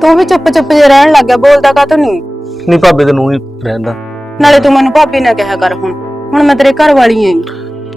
ਤੂੰ ਵੀ ਚੁੱਪ ਚੁੱਪ ਜੇ ਰਹਿਣ ਲੱਗ ਗਿਆ ਬੋਲਦਾ ਕਾ ਨਹੀਂ ਨਹੀਂ ਭਾਬੀ ਤੈਨੂੰ ਹੀ ਰਹਿੰਦਾ। ਨਾਲੇ ਤੂੰ ਮੈਨੂੰ ਭਾਬੀ ਨਾ ਕਿਹਾ ਕਰ ਹੁਣ। ਹੁਣ ਮੈਂ ਤੇਰੇ ਘਰ ਵਾਲੀ ਆਂ।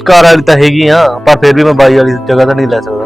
ਘਰ ਵਾਲੀ ਤਾਂ ਹੈਗੀ ਆ ਪਰ ਫਿਰ ਵੀ ਮੈਂ ਬਾਈ ਵਾਲੀ ਜਗ੍ਹਾ ਤਾਂ ਨਹੀਂ ਲੈ ਸਕਦਾ।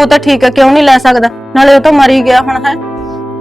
ਉਹ ਤਾਂ ਠੀਕ ਹੈ ਕਿਉਂ ਨਹੀਂ ਲੈ ਸਕਦਾ? ਨਾਲੇ ਉਹ ਤਾਂ ਮਰ ਹੀ ਗਿਆ ਹੁਣ ਹੈ?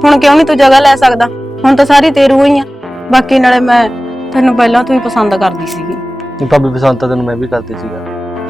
ਹੁਣ ਕਿਉਂ ਨਹੀਂ ਤੂੰ ਜਗ੍ਹਾ ਲੈ ਸਕਦਾ? ਹੁਣ ਤਾਂ ਸਾਰੀ ਤੇਰੂ ਹੀ ਆ। ਬਾਕੀ ਨਾਲੇ ਮੈਂ ਤੈਨੂੰ ਪਹਿਲਾਂ ਤੋਂ ਹੀ ਪਸੰਦ ਕਰਦੀ ਸੀਗੀ। ਨਹੀਂ ਭਾਬੀ ਪਸੰਦ ਤਾਂ ਤੈਨੂੰ ਮੈਂ ਵੀ ਕਰਦੀ ਸੀਗਾ।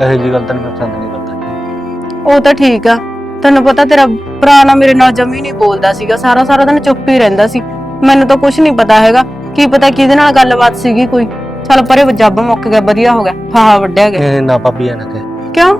ਇਹੋ ਜੀ ਗੱਲ ਤਾਂ ਮੈਂ ਪਸੰਦ ਨਹੀਂ ਕਰਦਾ। ਉਹ ਤਾਂ ਠੀਕ ਆ। ਤੈਨੂੰ ਪਤਾ ਤੇਰਾ ਭਰਾ ਨਾ ਮੇਰੇ ਨਾਲ ਜਮੀ ਨਹੀਂ ਬੋਲਦਾ ਸੀਗਾ ਸਾਰਾ ਸਾਰਾ ਦਿਨ ਚੁੱਪ ਹੀ ਰਹਿੰਦਾ ਸੀ। ਮੈਨੂੰ ਤਾਂ ਕੁਝ ਨਹੀਂ ਪਤਾ ਹੈਗਾ ਕੀ ਪਤਾ ਕਿਹਦੇ ਨਾਲ ਗੱਲਬਾਤ ਸੀਗੀ ਕੋਈ। ਚੱਲ ਪਰੇ ਜੱਬ ਮੁੱਕ ਗਿਆ ਵਧੀਆ ਹੋ ਗਿਆ ਫਾਹਾ ਵੱਢਿਆ ਗਿਆ। ਇਹ ਨਾ ਭਾਬੀ ਐ ਨਾ ਕਹਿ। ਕਿਉਂ?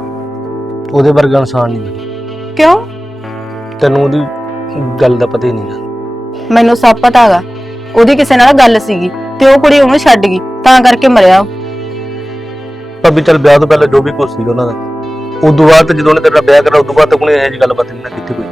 ਉਹਦੇ ਵਰਗਾ ਇਨਸਾਨ ਨਹੀਂ ਮੈਂ। ਕਿਉਂ? ਤੈਨੂੰ ਉਹਦੀ ਗੱਲ ਦਾ ਪਤਾ ਹੀ ਨਹੀਂ ਮੈਨੂੰ ਸਭ ਪਤਾ ਹੈਗਾ ਉਹਦੀ ਕਿਸੇ ਨਾਲ ਗੱਲ ਸੀਗੀ ਤੇ ਉਹ ਕੁੜੀ ਉਹਨੂੰ ਛੱਡ ਗਈ ਤਾਂ ਕਰਕੇ ਮਰਿਆ ਉਹ। ਭਾਬੀ ਚੱਲ ਵਿਆਹ ਤੋਂ ਪਹਿਲਾਂ ਜੋ ਵੀ ਕੁਝ ਸੀਗਾ ਉਹਨਾਂ ਦਾ। ਉਦੋਂ ਬਾਅਦ ਤਾਂ ਜਦੋਂ ਉਹਨੇ ਤੇਰਾ ਵਿਆਹ ਕਰਾ ਉਦੋਂ ਬਾਅਦ ਤਾਂ ਕੋਈ ਇਹੋ ਜੀ ਗੱਲਬਾਤ ਨਹੀਂ ਨਾ ਕੀਤੀ ਕੋਈ।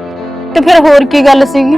ਤੇ ਫਿਰ ਹੋਰ ਕੀ ਗੱਲ ਸੀਗੀ?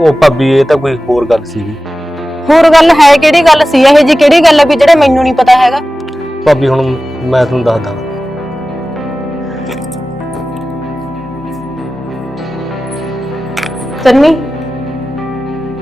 ਉਹ ਭਾਬੀ ਇਹ ਤਾਂ ਕੋਈ ਹੋਰ ਗੱਲ ਸੀਗੀ। ਹੋਰ ਗੱਲ ਹੈ ਕਿਹੜੀ ਗੱਲ ਸੀ? ਇਹ ਜੀ ਕਿਹੜੀ ਗੱਲ ਹੈ ਵੀ ਜਿਹੜੇ ਮੈਨੂੰ ਨਹੀਂ ਪਤਾ ਹੈਗਾ? ਭਾਬੀ ਹੁਣ ਮੈਂ ਤੁਹਾਨੂੰ ਦੱਸਦਾ ਚੰਨੀ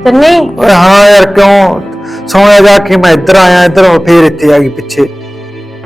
ਚੰਨੀ ਓਏ ਹਾਂ ਯਾਰ ਕਿਉਂ? ਸੌਂਇਆ ਜਾ ਕੇ ਮੈਂ ਇੱਧਰ ਆਇਆ ਇੱਧਰ ਫੇਰ ਇੱਥੇ ਆ ਗਈ ਪਿੱਛੇ।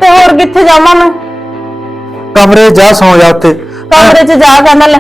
ਤੇ ਹੋਰ ਕਿੱਥੇ ਜਾਵਾਂ ਮੈਂ? ਕਮਰੇ 'ਚ ਜਾ ਸੌਂ ਜਾ ਉੱਤੇ ਕਮਰੇ 'ਚ ਜਾ ਕਹਿੰਦਾ ਲੈ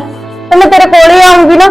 ਤੇ ਮੈਂ ਤੇਰੇ ਕੋਲ ਹੀ ਆਉਂਗੀ ਨਾ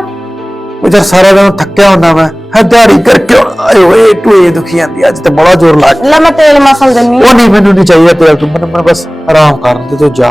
ਉਹ ਜਦ ਸਾਰਾ ਦਿਨ ਥੱਕਿਆ ਹੁੰਦਾ ਮੈਂ ਹੈ ਦਿਹਾੜੀ ਕਰਕੇ ਆਏ ਓਏ ਟੂਏ ਦੁਖੀ ਜਾਂਦੀ ਅੱਜ ਤੇ ਬੜਾ ਜ਼ੋਰ ਲੱਗ ਲੈ ਮੈਂ ਤੇਲ ਮਸਲ ਦਿੰਨੀ। ਉਹ ਨਹੀਂ ਮੈਨੂੰ ਨਹੀਂ ਚਾਹੀਦਾ ਤੇਰਾ ਤੂੰ ਮੈਨੂੰ ਬਸ ਆਰਾਮ ਕਰਨ ਦੇ ਤੂੰ ਜਾ।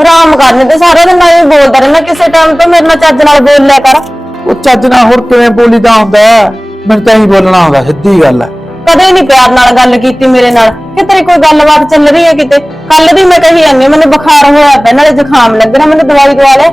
ਆਰਾਮ ਕਰਨੇ ਤੇ ਸਾਰਾ ਦਿਨ ਮੈਂ ਬੋਲਦਾ ਰਹਿਣਾ ਕਿਸੇ ਟਾਈਮ ਤੋਂ ਮੇਰੇ ਨਾਲ ਚੱਜ ਨਾਲ ਬੋਲ ਲਿਆ ਕਰ ਉਹ ਚੱਜ ਨਾਲ ਹੋਰ ਕਿਵੇਂ ਬੋਲੀਦਾ ਹੁੰਦਾ? ਮੈਨੂੰ ਤਾਂ ਹੀ ਬੋਲਣਾ ਹੁੰਦਾ ਸਿੱਧੀ ਗੱਲ ਹੈ ਕਦੇ ਨਹੀਂ ਪਿਆਰ ਨਾਲ ਗੱਲ ਕੀਤੀ ਮੇਰੇ ਨਾਲ। ਕਿ ਤੇਰੀ ਕੋਈ ਗੱਲਬਾਤ ਚੱਲ ਰਹੀ ਹੈ ਕਿਤੇ? ਕੱਲ ਦੀ ਮੈਂ ਕਹੀ ਜਾਂਦੀ ਹਾਂ, ਮੈਨੂੰ ਬੁਖਾਰ ਹੋਇਆ ਪਿਆ ਨਾਲੇ ਜ਼ੁਕਾਮ ਲੱਗਣਾ ਮੈਨੂੰ ਦਵਾਈ ਦਵਾ ਲੈ।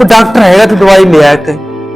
ਉਹ ਡਾਕਟਰ ਹੈਗਾ ਤੂੰ ਦਵਾਈ ਲਿਆ ਇੱਥੇ।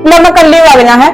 ਲੈ ਮੈਂ ਕੱਲੀ ਵਗ ਜਾ ਹੈ।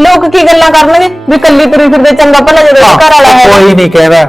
ਲੋਕ ਕੀ ਗੱਲਾਂ ਕਰਨਗੇ? ਵੀ ਕੱਲੀ ਤੁਰੀ ਫਿਰਦੇ ਚੰਗਾ ਭਲਾ ਜਦੋਂ ਘਰ ਵਾਲਾ ਹੈ ਕੋਈ ਨਹੀਂ ਕਹਿੰਦਾ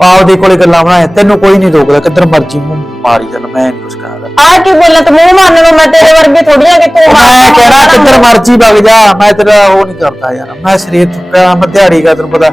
ਆਪਦੇ ਕੋਲੇ ਗੱਲਾਂ ਬਣਾਏ ਤੈਨੂੰ ਕੋਈ ਨਹੀਂ ਰੋਕਦਾ ਕਿੱਧਰ ਮਰਜ਼ੀ ਮੂੰਹ ਮਾਰੀ ਚੱਲ ਮੈਂ ਨਹੀਂ ਕੁਛ ਕਹਿੰਦਾ ਆ ਕੀ ਬੋਲਾਂ ਤੂੰ ਮੂੰਹ ਮਾਰਨ ਨੂੰ ਮੈਂ ਤੇਰੇ ਵਰਗੀ ਥੋੜੀਆਂ ਕਿ ਤੂੰ ਮੈਂ ਕਹਿਣਾ ਕਿੱਧਰ ਮਰਜ਼ੀ ਵਗ ਜਾ ਮੈਂ ਤੇਰਾ ਉਹ ਨਹੀਂ ਕਰਦਾ ਯਾਰ ਮੈਂ ਸਰੀਰ ਥੁੱਕਿਆ ਮੈਂ ਦਿਹਾੜੀ ਦਾ ਤੈਨੂੰ ਪਤਾ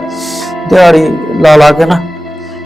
ਦਿਹਾੜੀ ਲਾ ਲਾ ਕੇ ਨਾ।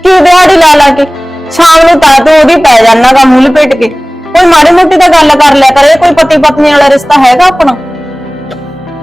ਕੀ ਦਿਹਾੜੀ ਲਾ ਲਾ ਕੇ? ਸ਼ਾਮ ਨੂੰ ਤਾਂ ਤੂੰ ਉਹਦੀ ਪੈ ਜਾਨਾ ਗਾ ਮੂੰਹ ਲਪੇਟ ਕੇ। ਕੋਈ ਮਾੜੀ ਮੋਟੀ ਤਾਂ ਗੱਲ ਕਰ ਲਿਆ ਕਰੇ ਕੋਈ ਪਤੀ ਪਤਨੀ ਵਾਲਾ ਰਿਸ਼ਤਾ ਹੈਗਾ ਆਪਣਾ?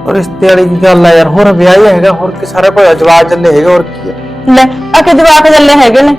ਰਿਸ਼ਤੇ ਵਾਲੀ ਗੱਲ ਆ ਯਾਰ ਹੋਰ ਵਿਆਹ ਹੀ ਹੈਗਾ ਹੋਰ ਕਿ ਸਾਰਾ ਕੋਈ ਜਵਾਬ ਚੱਲੇ ਹੈਗਾ ਹੋਰ ਕੀ ਆ। ਲੈ ਆ ਕਿ ਜਵਾਕ ਜੱਲੇ ਹੈਗੇ ਨੇ।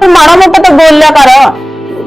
ਪਰ ਮਾੜਾ ਮੋਟਾ ਤਾਂ ਬੋਲ ਲਿਆ ਕਰ।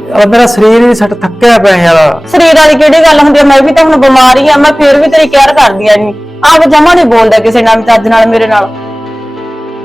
ਯਾਰ ਮੇਰਾ ਸਰੀਰ ਹੀ ਸੱਟ ਥੱਕਿਆ ਪਿਆ ਯਾਰ। ਸਰੀਰ ਵਾਲੀ ਕਿਹੜੀ ਗੱਲ ਹੁੰਦੀ ਆ? ਮੈਂ ਵੀ ਤਾਂ ਹੁਣ ਬਿਮਾਰ ਹੀ ਆ ਮੈਂ ਫੇਰ ਵੀ ਤੇਰੀ ਕੇਅਰ ਕਰਦੀ ਆ ਨਹੀਂ ਆਪ ਜਮਾ ਨਹੀਂ ਬੋਲਦਾ ਕਿਸੇ ਨਾਲ ਚੱਜ ਨਾਲ ਮੇਰੇ ਨਾਲ।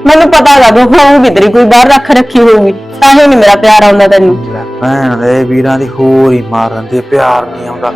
ਮੈਨੂੰ ਪਤਾ ਹੈਗਾ ਵੀ ਹੋਊਗੀ ਤੇਰੀ ਕੋਈ ਬਾਹਰ ਰੱਖ ਰੱਖੀ ਹੋਊਗੀ। ਤਾਂ ਹੀ ਨਹੀਂ ਮੇਰਾ ਪਿਆਰ ਆਉਂਦਾ ਤੈਨੂੰ। ਭੈਣ ਦੇ ਵੀਰਾਂ ਦੀ ਹੋਰ ਹੀ ਮਾਰ ਦਿੰਦੇ ਪਿਆਰ ਨਹੀਂ ਆਉਂਦਾ।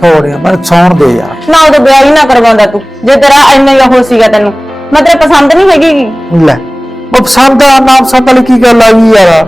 ਛੋੜਿਆ ਮੈਂ ਸੌਣ ਦੇ ਯਾਰ। ਨਾ ਉਹਦਾ ਵਿਆਹ ਹੀ ਨਾ ਕਰਵਾਉਂਦਾ ਤੂੰ। ਜੇ ਤੇਰਾ ਇੰਨਾ ਹੀ ਉਹ ਸੀਗਾ ਤੈਨੂੰ ਮੈਂ ਤੇਰੇ ਪਸੰਦ ਨਹੀਂ ਹੈਗੀ। ਲੈ ਉਹ ਪਸੰਦ ਆ ਨਾ ਪਸੰਦ ਵਾਲੀ ਕੀ ਗੱਲ ਆ ਗਈ ਯਾਰ?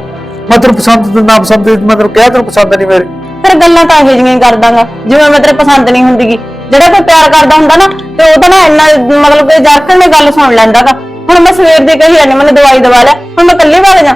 ਮੈਂ ਤੈਨੂੰ ਪਸੰਦ ਤੇ ਨਾ ਪਸੰਦ ਮੈਂ ਤੈਨੂੰ ਕਿਹਾ ਤੈਨੂੰ ਪਸੰਦ ਨਹੀਂ ਮੇਰੀ। ਫਿਰ ਗੱਲਾਂ ਤਾਂ ਇਹੋ ਜਿਹੀਆਂ ਹੀ ਕਰਦਾਂਗਾ ਜਿਵੇਂ ਮੈਂ ਤੇਰੇ ਪਸੰਦ ਨਹੀਂ ਹੁੰਦੀਗੀ। ਜਿਹੜਾ ਕੋਈ ਪਿਆਰ ਕਰਦਾ ਹੁੰਦਾ ਨਾ ਤੇ ਉਹ ਤਾਂ ਨਾ ਇੰਨਾ ਮਤਲਬ ਕਿ ਜਰਕਣ ਨੇ ਗੱਲ ਸੁਣ ਲੈਂਦਾਗਾ। ਹੁਣ ਮੈਂ ਸਵੇਰ ਦੀ ਕਹੀ ਜਾਂਦੀ ਮੈਨੂੰ ਦਵਾਈ ਦਵਾ ਲੈ ਹੁਣ ਮੈਂ ਇਕੱਲੀ ਵਗ ਜਾ।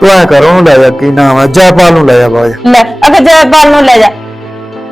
ਤੂੰ ਐ ਕਰ ਉਹਨੂੰ ਲੈ ਜਾ ਕੀ ਨਾਮ ਹੈ ਜੈਪਾਲ ਨੂੰ ਲੈ ਜਾ ਬਾਜ। ਲੈ ਅਗਰ ਜੈਪਾਲ ਨੂੰ ਲੈ ਜਾ।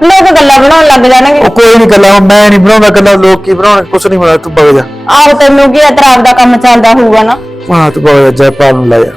ਲੋਕ ਗੱਲਾਂ ਬਣਾਉਣ ਲੱਗ ਜਾਣਗੇ। ਉਹ ਕੋਈ ਨਹੀਂ ਗੱਲਾਂ ਮੈਂ ਨਹੀਂ ਬਣਾਉਂਦਾ ਗੱਲਾਂ ਲੋਕ ਕੀ ਬਣਾਉਣ ਕੁਛ ਨਹੀਂ ਬਣਾਉਂਦਾ ਤੂੰ ਬਗ ਜਾ। ਆਪ ਤੈਨੂੰ ਕੀ ਇਤਰਾਫ ਦਾ ਕੰਮ ਚੱਲਦਾ ਹੋਊਗਾ ਨਾ। ਹਾਂ ਤੂੰ ਬਗ ਜਾ ਜੈਪਾਲ ਨੂੰ ਲੈ ਜਾ।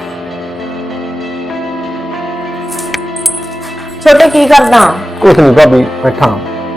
ਛੋਟੇ ਕੀ ਕਰਦਾ? ਕੁਛ ਨਹੀਂ ਭਾਬੀ ਬੈਠਾ।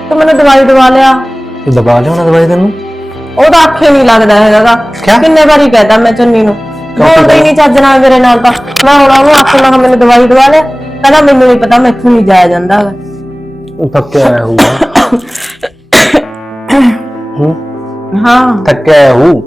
ਤੂੰ ਮੈਨੂੰ ਦਵਾਈ ਦਵਾ ਲਿਆ। ਦਬਾ ਲਿਆਉਣਾ ਦਵਾਈ ਤੈਨੂੰ? ਉਹਦਾ ਅੱਖੇ ਨਹੀਂ ਲੱਗਦਾ ਹੈਗਾ ਕਿਆ? ਕਿੰਨੇ ਵਾਰੀ ਕਹਿਤਾ ਮੈਂ ਚੰਨੀ ਨੂੰ। ਬੋਲਦਾ ਹੀ ਨਹੀਂ ਚੱਜ ਨਾਲ ਮੇਰੇ ਨਾਲ ਤਾਂ। ਮੈਂ ਹੁਣ ਉਹਨੂੰ ਆਖਣ ਲੱਗਾ ਮੈਨੂੰ ਦਵਾਈ ਦਵਾ ਲਿਆ। ਕਹਿੰਦਾ ਮੈਨੂੰ ਨਹੀਂ ਪਤਾ ਮੈਥੋਂ ਨਹੀਂ ਜਾਇਆ ਜਾਂਦਾ ਹੈਗਾ। ਥੱਕਿਆ ਆਇਆ ਹੋਊਗਾ। ਹੂੰ? ਹਾਂ। ਥੱਕਿਆ ਆਇਆ ਹੋਊ।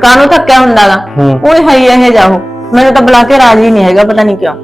ਕਾਨੂੰ ਥੱਕਿਆ ਹੁੰਦਾਗਾ? ਹੂੰ। ਉਹ ਹੈ ਇਹ ਜਾਓ ਮੈਨੂੰ ਤਾਂ ਬੁਲਾ ਕੇ ਰਾਜੀ ਨਹੀਂ ਹੈਗਾ ਪਤਾ ਨਹੀਂ ਕਿਉਂ।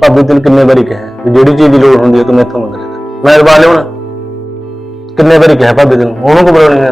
ਭਾਬੀ ਤੈਨੂੰ ਕਿੰਨੇ ਵਾਰੀ ਕਿਹਾ ਵੀ ਜਿਹੜੀ ਚੀਜ਼ ਦੀ ਲੋੜ ਹੁੰਦੀ ਹੈ ਤੂੰ ਮੈਥੋਂ ਮੰਗ ਲੈਣਾ ਮੈਂ ਦਬਾ ਲਿਆਉਣਾ। ਕਿੰਨੇ ਵਾਰੀ ਕਿਹਾ ਭਾਬੀ ਤੈਨੂੰ? ਉਹਨੂੰ ਕੋ ਬੁਲਾਉਣੀ ਹੈ?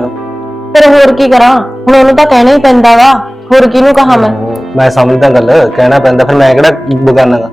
ਫਿਰ ਹੋਰ ਕੀ ਕਰਾਂ? ਹੁਣ ਉਹਨੂੰ ਤਾਂ ਕਹਿਣਾ ਹੀ ਪੈਂਦਾ ਵਾ ਹੋਰ ਕਿਹਨੂੰ ਕਹਾਂ ਮੈਂ? ਮੈਂ ਸਮਝਦਾ ਗੱਲ ਕਹਿਣਾ ਪੈਂਦਾ। ਫਿਰ ਮੈਂ ਕਿਹੜਾ ਬਗਾਨਾਗਾ?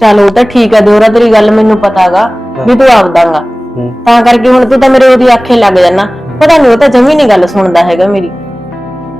ਚੱਲ ਉਹ ਤਾਂ ਠੀਕ ਹੈ ਦੋਰਾ ਤੇਰੀ ਗੱਲ ਮੈਨੂੰ ਪਤਾਗਾ ਵੀ ਤੂੰ ਆਪਦਾਗਾ। ਹੂੰ। ਤਾਂ ਕਰਕੇ ਹੁਣ ਤੂੰ ਤਾਂ ਮੇਰੇ ਉਹਦੀ ਆਖੇ ਲੱਗ ਜਾਣਾ ਪਤਾ ਨਹੀਂ ਉਹ ਤਾਂ ਜਮੀ ਨਹੀਂ ਗੱਲ ਸੁਣਦਾ ਹੈਗਾ ਮੇਰੀ।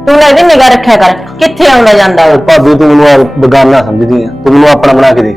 ਤੂੰ ਨਾ ਇਹਦੀ ਨਿਗਾਹ ਰੱਖਿਆ ਕਰ ਕਿੱਥੇ ਆਉਂਦਾ ਜਾਂਦਾ ਉਹ? ਭਾਬੀ ਤੂੰ ਮੈਨੂੰ ਆਪ ਬਗਾਨਾ ਸਮਝਦੀ ਆ। ਤੂੰ ਮੈਨੂੰ ਆਪਣਾ ਬਣਾ ਕੇ ਦੇਖ।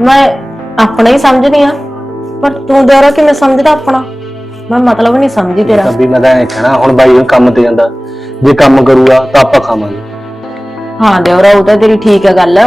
ਮੈਂ ਆਪਣਾ ਹੀ ਸਮਝਦੀ ਆ ਪਰ ਤੂੰ ਦੋਰਾ ਕਿਵੇਂ ਸਮਝਦਾ ਆਪਣਾ? ਮੈਂ ਮਤਲਬ ਨਹੀਂ ਸਮਝੀ ਤੇਰਾ। ਭਾਬੀ ਮੈਂ ਤਾਂ ਇਹ ਕਹਿਣਾ ਹੁਣ ਬਾਈ ਹੁਣ ਕੰਮ ਤੇ ਜਾਂਦਾ। ਜੇ ਕੰਮ ਕਰੂਗਾ ਤਾਂ ਆਪਾਂ ਖਾਵਾਂਗੇ। ਹਾਂ ਦਿਓਰਾ ਉਹ ਤਾਂ ਤੇਰੀ ਠੀਕ ਹੈ ਗੱਲ।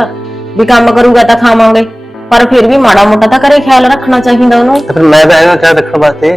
ਵੀ ਕੰਮ ਕਰੂਗਾ ਤਾਂ ਖਾਵਾਂਗੇ ਪਰ ਫਿਰ ਵੀ ਮਾੜਾ ਮੋਟਾ ਤਾਂ ਕਰੇ ਖਿਆਲ ਰੱਖਣਾ ਚਾਹੀਦਾ ਉਹਨੂੰ। ਤੇ ਫਿਰ ਮੈਂ ਤਾਂ ਹੈਗਾ ਖਿਆਲ ਰੱਖਣ ਵਾਸਤੇ।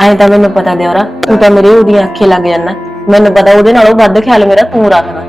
ਐਂ ਤਾਂ ਮੈਨੂੰ ਪਤਾ ਦਿਓਰਾ ਤੂੰ ਤਾਂ ਮੇਰੇ ਉਹਦੀਆਂ ਅੱਖੇ ਲੱਗ ਜਾਂਦਾ ਮੈਨੂੰ ਪਤਾ ਉਹਦੇ ਨਾਲੋਂ ਵੱਧ ਖਿਆਲ ਮੇਰਾ ਤੂੰ ਰੱਖਦਾ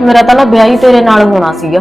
ਮੇਰਾ ਤਾਂ ਨਾ ਵਿਆਹ ਹੀ ਤੇਰੇ ਨਾਲ ਹੋਣਾ ਸੀਗਾ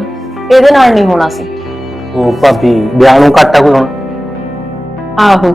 ਇਹਦੇ ਨਾਲ ਨਹੀਂ ਹੋਣਾ ਸੀ। ਉਹ ਭਾਬੀ ਵਿਆਹ ਨੂੰ ਘੱਟ ਕੋਈ ਹੁਣ? ਆਹੋ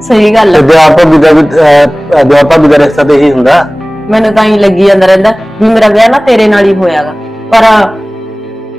ਸਹੀ ਗੱਲ ਤੇ ਆ। ਵਿਆਹ ਭਾਬੀ ਦਾ ਵੀ ਅਹ, ਵਿਆਹ ਭਾਬੀ ਦਾ ਰਿਸ਼ਤਾ ਤੇ ਇਹੀ ਹੁੰਦਾ? ਮੈਨੂੰ ਤਾਂ ਹੀ ਲੱਗੀ ਜਾਂਦਾ ਰਹਿੰਦਾ ਵੀ ਮੇਰਾ ਵਿਆਹ ਨਾ ਤੇਰੇ ਨਾਲ ਹੀ ਹੋਇਆਗਾ। ਪਰ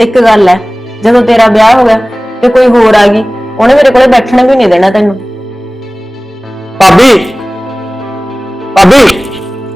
ਇੱਕ ਗੱਲ ਹੈ ਜਦੋਂ ਤੇਰਾ ਵਿਆਹ ਹੋ ਗਿਆ ਤੇ ਕੋਈ ਹੋਰ ਆ ਗਈ ਉਹਨੇ ਮੇਰੇ ਕੋਲੇ ਬੈਠਣ ਵੀ ਨਹੀਂ ਦੇਣਾ ਤੈਨੂੰ। ਭਾਬੀ! ਭਾਬੀ!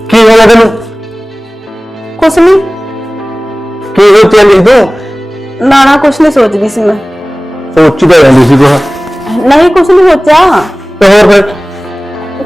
ਕੀ ਹੋ ਗਿਆ ਤੈਨੂੰ ਕੁਛ ਨਹੀਂ ਕੀ ਹੋ ਚੱਲੀ ਤੂੰ ਨਾ ਨਾ ਕੁਛ ਨਹੀਂ ਸੋਚਦੀ ਸੀ ਮੈਂ ਸੋਚੀ ਤਾਂ ਜਾਂਦੀ ਸੀ ਤੂੰ ਨਹੀਂ ਕੁਛ ਨਹੀਂ ਸੋਚਿਆ ਤੇ ਹੋਰ ਫਿਰ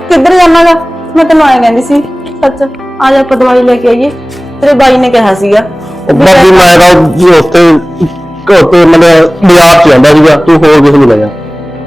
ਕਿੱਧਰ ਜਾਣਾਗਾ ਮੈਂ ਤੈਨੂੰ ਆਏ ਕਹਿੰਦੀ ਸੀ ਸੱਚ ਆ ਜਾ ਆਪਾਂ ਦਵਾਈ ਲੈ ਕੇ ਆਈਏ। ਤੇਰੇ ਬਾਈ ਨੇ ਕਿਹਾ ਸੀਗਾ। ਉਹ ਭਾਬੀ ਮੈਂ ਤਾਂ ਜੀ ਉੱਥੇ ਉੱਥੇ ਮਤਲਬ ਬਾਜ਼ਾਰ ਚ ਜਾਂਦਾ ਸੀਗਾ। ਤੂੰ ਹੋਰ ਕਿਸੇ ਨੂੰ ਲੈ ਜਾ।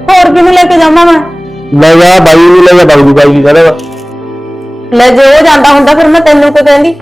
ਹੋਰ ਕਿਹਨੂੰ ਲੈ ਕੇ ਜਾਵਾਂ ਮੈਂ? ਲੈ ਜਾ ਬਾਈ ਨੂੰ ਲੈ ਜਾ ਬਾਈ ਦੀ ਬਾਈ ਕੀ ਕਹਦਾ ਲੈ ਜੇ ਉਹ ਜਾਂਦਾ ਹੁੰਦਾ ਫਿਰ ਮੈਂ ਤੈਨੂੰ ਕੋ ਕਹਿੰਦੀ?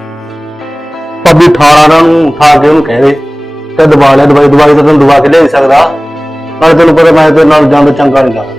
ਭਾਬੀ ਠਾਣਾ ਨੂੰ ਠਾ ਕੇ ਉਹਨੂੰ ਕਹਿ ਦੇ ਤੇ ਦਬਾ ਲੈ ਦਵਾਈ ਦਵਾਈ ਤਾਂ ਤੈਨੂੰ ਦਵਾ ਕੇ ਲਿਆ ਸਕਦਾ। ਨਾਲੇ ਤੈਨੂੰ ਪਤਾ ਮੈਂ ਤੇਰੇ ਨਾਲ ਜਾਂਦਾ ਚੰਗਾ ਨਹੀਂ ਲੱਗਦਾ।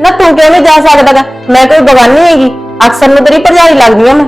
ਨਾ ਤੂੰ ਕਿਵੇਂ ਜਾ ਸਕਦਾਗਾ ਮੈਂ ਕੋਈ ਬਗਾਨੀ ਹੈਗੀ ਅਕਸਰ ਨੂੰ ਤੇਰੀ ਭਰਜਾਈ ਲੱਗਦੀ ਆ ਮੈਂ।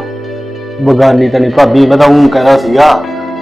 ਬਗਾਨੀ ਤਾਂ ਨਹੀਂ ਭਾਬੀ ਮੈਂ ਤਾਂ ਉਹ ਕਹਿੰਦਾ ਸੀਗਾ।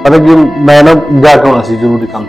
ਪਤਾ ਕੀ ਮੈਂ ਨਾ ਜਾ ਕੇ ਆਉਣਾ ਸੀ ਜ਼ਰੂਰੀ ਕੰਮ।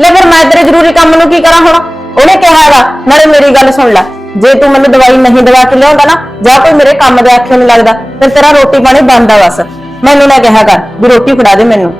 ਲੈ ਫਿਰ ਮੈਂ ਤੇਰੇ ਜ਼ਰੂਰੀ ਕੰਮ ਨੂੰ ਕੀ ਕਰਾਂ ਹੁਣ? ਉਹਨੇ ਕਿਹਾ ਹੈਗਾ ਨਾਲੇ ਮੇਰੀ ਗੱਲ ਸੁਣ ਲੈ। ਜੇ ਤੂੰ ਮੈਨੂੰ ਦਵਾਈ ਨਹੀਂ ਦਵਾ ਕੇ ਲਿਆਉਂਦਾ ਨਾ ਜਾਂ ਕੋਈ ਮੇਰੇ ਕੰਮ ਦੇ ਆਖੇ ਨਹੀਂ ਲੱਗਦਾ ਫਿਰ ਤੇਰਾ ਰੋਟੀ ਪਾਣੀ ਬੰਦ ਆ ਬਸ। ਮੈਨੂੰ ਨਾ ਕਿਹਾ ਕਰ ਵੀ ਰੋਟੀ ਫੜਾ ਦੇ ਮੈਨੂੰ।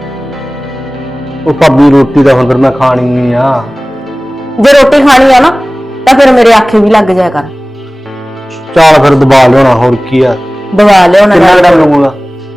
ਉਹ ਭਾਬੀ ਰੋਟੀ ਤਾਂ ਹੁਣ ਫਿਰ ਮੈਂ ਖਾਣੀ ਨਹੀਂ ਆ। ਜੇ ਰੋਟੀ ਖਾਣੀ ਆ ਨਾ ਤਾਂ ਫਿਰ ਮੇਰੇ ਆਖੇ ਵੀ ਲੱਗ ਜਾਇਆ ਕਰ। ਚਾਲ ਫਿਰ ਦਬਾ ਲਿਆਉਣਾ ਹੋਰ ਕੀ ਆ? ਦਵਾ ਲਿਆਉਣਾ ਕਿੰਨਾ ਟਾਈਮ ਲੱਗੂਗਾ?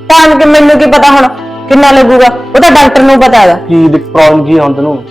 ਟਾਈਮ ਕਿ ਮੈਨੂੰ ਕੀ ਪਤਾ ਹੁਣ ਕਿੰਨਾ ਲੱਗੂਗਾ? ਉਹ ਤਾਂ ਡਾਕਟਰ ਨੂੰ ਪਤਾ ਹੈਗਾ। ਕੀ ਦੀ ਪ੍ਰੋਬਲਮ ਕੀ ਆ ਹੁਣ ਤੈਨੂੰ?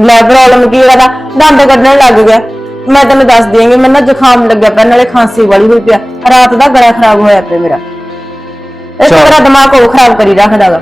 ਲੈ ਪ੍ਰੋਬਲਮ ਕੀ ਹੈਗਾ ਦੰਦ ਕੱਢਣ ਲੱਗ ਗਿਆ। ਮੈਂ ਤੈਨੂੰ ਦੱਸ ਦਿਆਂਗੀ ਮੈਨੂੰ ਨਾ ਜ਼ੁਕਾਮ ਲੱਗਿਆ ਪਿਆ ਨਾਲੇ ਖਾਂਸੀ ਵਾਲੀ ਹੋਈ ਪਿਆ ਰਾਤ ਦਾ ਗਲਾ ਖਰਾਬ ਹੋਇਆ ਪਿਆ ਮੇਰਾ। ਚੱਲ। ਮੇਰਾ ਦਿਮਾਗ ਉਹ ਖਰਾਬ ਕਰੀ ਰੱਖਦਾਗਾ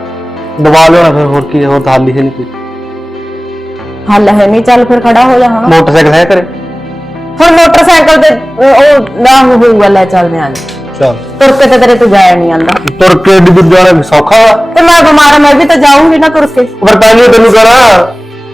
ਦਬਾ ਲਿਆਉਣਾ ਫਿਰ ਹੋਰ ਕੀ ਹੋਰ ਤਾਂ ਹੱਲ ਹੀ ਹੈ ਨਹੀਂ ਕੋਈ। ਹੱਲ ਹੈ ਨਹੀਂ ਚੱਲ ਫਿਰ ਖੜਾ ਹੋ ਜਾ ਹੁਣ ਮੋਟਰਸਾਈਕਲ ਹੈ ਕਰੇ ਹੁਣ ਮੋਟਰਸਾਈਕਲ ਤੇ ਅਹ, ਉਹ ਨਾ ਹੋਊਗਾ ਲੈ ਚੱਲਦੇ ਆਂ ਚਲ। ਤੁਰ ਕੇ ਤੇ ਤੇਰੇ ਤੋਂ ਜਾਇਆ ਨਹੀਂ ਆਂਦਾ ਤੁਰ ਕੇ ਏਡੀ ਦੂਰ ਜਾਣਾ ਸੌਖਾ ਵਾ। ਤੇ ਮੈਂ ਬਿਮਾਰ ਮੈਂ ਵੀ ਤਾਂ ਜਾਊਂਗੀ ਨਾ ਤੁਰ ਕੇ। ਪਰ ਤਾਂ ਨਹੀਂ ਤੈਨੂੰ ਕਰਾਂ।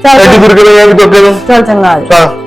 ਚੱਲ ਐਡੀ ਦੂਰ ਕਿਵੇਂ ਜਾਏਗੀ ਤੁਰ ਕੇ ਤੂੰ? ਚੱਲ ਚੰਗਾ ਆ ਜਾ। ਚਲ।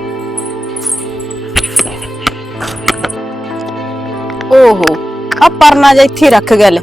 ਓਹੋ ਆ ਪਰਨਾ ਜਿਹਾ ਇੱਥੇ ਰੱਖ ਗਿਆ ਲੈ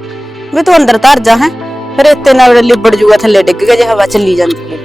ਵੀ ਤੂੰ ਅੰਦਰ ਧਰ ਜਾ ਹੈ। ਫਿਰ ਇੱਥੇ ਨਾਲ ਲਿਬੜ ਜੂਗਾ ਥੱਲੇ ਡਿੱਗ ਗਿਆ ਜੇ ਹਵਾ ਚੱਲੀ ਜਾਂਦੀ ਹੈ।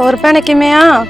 ਹੋਰ ਭੈਣੇ ਕਿਵੇਂ ਆ?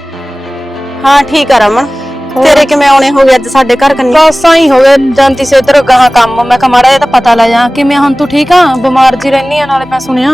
ਹਾਂ ਠੀਕ ਆ ਰਮਨ। ਤੇਰੇ ਕਿਵੇਂ ਆਉਣੇ ਹੋ ਗਏ ਅੱਜ ਸਾਡੇ ਘਰ ਕੰਨੀ? ਬਸ ਆਈ ਹੋ ਗਿਆ ਜਾਂਦੀ ਸੀ ਉਧਰ ਗਾਹਾਂ ਕੰਮ। ਮੈਂ ਕਿਹਾ ਮਾੜਾ ਜਿਹਾ ਤਾਂ ਪਤਾ ਲੈ ਜਾ। ਕਿਵੇਂ ਹੁਣ ਤੂੰ ਠੀਕ ਆ? ਬਿਮਾਰ ਜੀ ਰਹਿਨੀ ਆ ਨਾਲੇ ਮੈਂ ਸੁਣਿਆ।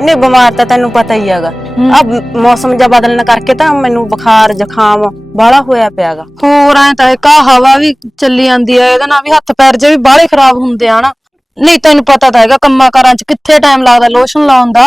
ਨਹੀਂ ਬਿਮਾਰ ਤਾਂ ਤੈਨੂੰ ਪਤਾ ਹੀ ਹੈਗਾ। ਆ ਮੌਸਮ ਜਿਹਾ ਬਦਲਣ ਕਰਕੇ ਤਾਂ ਮੈਨੂੰ ਬੁਖਾਰ ਜ਼ੁਕਾਮ ਬਾਹਲਾ ਹੋਇਆ ਪਿਆਗਾ। ਹੋਰ ਐ ਤਾਂ ਇੱਕ ਆਹ ਹਵਾ ਵੀ ਚੱਲੀ ਜਾਂਦੀ ਆ ਇਹਦੇ ਨਾਲ ਵੀ ਹੱਥ ਪੈਰ ਜੇ ਵੀ ਬਾਹਲੇ ਖਰਾਬ ਹੁੰਦੇ ਆ ਨਾ। ਨਹੀਂ ਤੈਨੂੰ ਪਤਾ ਤਾਂ ਹੈਗਾ ਕੰਮਾਂ ਕਾਰਾਂ 'ਚ ਕਿੱਥੇ ਟਾਈਮ ਲੱਗਦਾ ਲੋਸ਼ਨ ਲਾਉਣ ਦਾ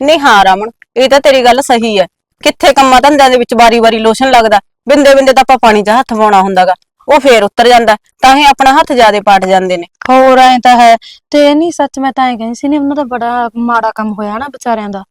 ਨਹੀਂ ਹਾਂ ਰਮਨ ਇਹ ਤਾਂ ਤੇਰੀ ਗੱਲ ਸਹੀ ਹੈ ਕਿੱਥੇ ਕੰਮਾਂ ਧੰਦਿਆਂ ਦੇ ਵਿੱਚ ਵਾਰੀ-ਵਾਰੀ ਲੋਸ਼ਨ ਲੱਗਦਾ ਬਿੰਦੇ ਬਿੰਦੇ ਤਾਂ ਆਪਾਂ ਪਾਣੀ 'ਚ ਹੱਥ ਪਾਉਣਾ ਹੁੰਦਾਗਾ। ਉਹ ਫੇਰ ਉੱਤਰ ਜਾਂਦਾ ਤਾਂ ਹੀ ਆਪਣਾ ਹੱਥ ਜਿਆਦੇ ਪਾਟ ਜਾਂਦੇ ਨੇ। ਹੋਰ ਐ ਤਾਂ ਹੈ ਤੇ ਨਹੀਂ ਸੱਚ ਮੈਂ ਤਾਂ ਐ ਕਹਿੰਦੀ ਸੀ ਨੇ ਉਹਨਾਂ ਦਾ ਬੜਾ ਮਾੜਾ ਕੰਮ ਹੋਇਆ ਨਾ ਵਿਚਾਰਿਆਂ ਦਾ।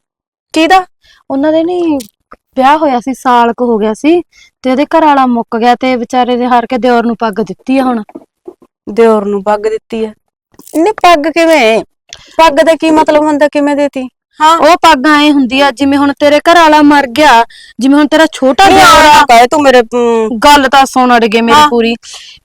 ਕਿਹਦਾ ਉਹਨਾਂ ਦੇ ਨਹੀਂ ਵਿਆਹ ਹੋਇਆ ਸੀ ਸਾਲ ਕੁ ਹੋ ਗਿਆ ਸੀ ਤੇ ਉਹਦੇ ਘਰ ਵਾਲਾ ਮੁੱਕ ਗਿਆ ਤੇ ਵਿਚਾਰੇ ਦੇ ਹਾਰ ਕੇ ਦਿਓਰ ਨੂੰ ਪੱਗ ਦਿੱਤੀ ਆ ਹੁਣ। ਦਿਓਰ ਨੂੰ ਪੱਗ ਦਿੱਤੀ ਹੈ ਨਹੀਂ ਪੱਗ ਕਿਵੇਂ? ਪੱਗ ਦਾ ਕੀ ਮਤਲਬ ਹੁੰਦਾ ਕਿਵੇਂ ਦੇਤੀ? ਹਾਂ। ਉਹ ਪੱਗ ਐ ਹੁੰਦੀ ਆ ਜਿਵੇਂ ਹੁਣ ਤੇਰੇ ਘਰ ਵਾਲਾ ਮਰ ਗਿਆ ਜਿਵੇਂ ਹੁਣ ਤੇਰਾ ਛੋਟਾ ਦਿਓਰ ਆ। ਆ ਕਹੇ ਤੂੰ ਮੇਰੇ ਗੱਲ ਤਾਂ ਸੁਣ ਅੜ ਗਏ ਮੇਰੀ। ਪੂਰੀ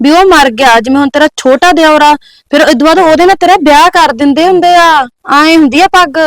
ਵੀ ਉਹ ਮਰ ਗਿਆ ਜਿਵੇਂ ਹੁਣ ਤੇਰਾ ਛੋਟਾ ਦਿਓਰ ਆ ਫਿਰ ਤੋਂ ਬਾਅਦ ਉਹਦੇ ਨਾਲ ਤੇਰਾ ਵਿਆਹ ਕਰ ਦਿੰਦੇ ਹੁੰਦੇ ਆ। ਐ ਹੁੰਦੀ ਆ ਪੱਗ।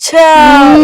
ਅੱਛਾ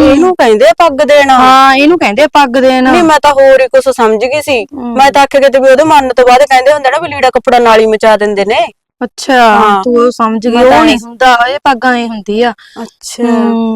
ਇਹਨੂੰ ਕਹਿੰਦੇ ਆ ਪੱਗ ਦੇਣਾ। ਹਾਂ ਇਹਨੂੰ ਕਹਿੰਦੇ ਆ ਪੱਗ ਦੇਣ। ਨਹੀਂ ਮੈਂ ਤਾਂ ਹੋਰ ਹੀ ਕੁਝ ਸਮਝ ਗਈ ਸੀ। ਮੈਂ ਤਾਂ ਆਖਿਆ ਕਿ ਵੀ ਉਹਦੇ ਮਰਨ ਤੋਂ ਬਾਅਦ ਕਹਿੰਦੇ ਹੁੰਦੇ ਨਾ ਵੀ ਲੀੜਾ ਕੱਪੜਾ ਨਾਲ ਹੀ ਮਚਾ ਦਿੰਦੇ ਨੇ। ਅੱਛਾ। ਤੂੰ ਉਹ ਸਮਝ ਗਈ ਉਹ ਨਹੀਂ ਹੁੰਦਾ ਇਹ ਪੱਗਾਂ ਐ ਹੁੰਦੀ ਆ। ਅੱਛਾ।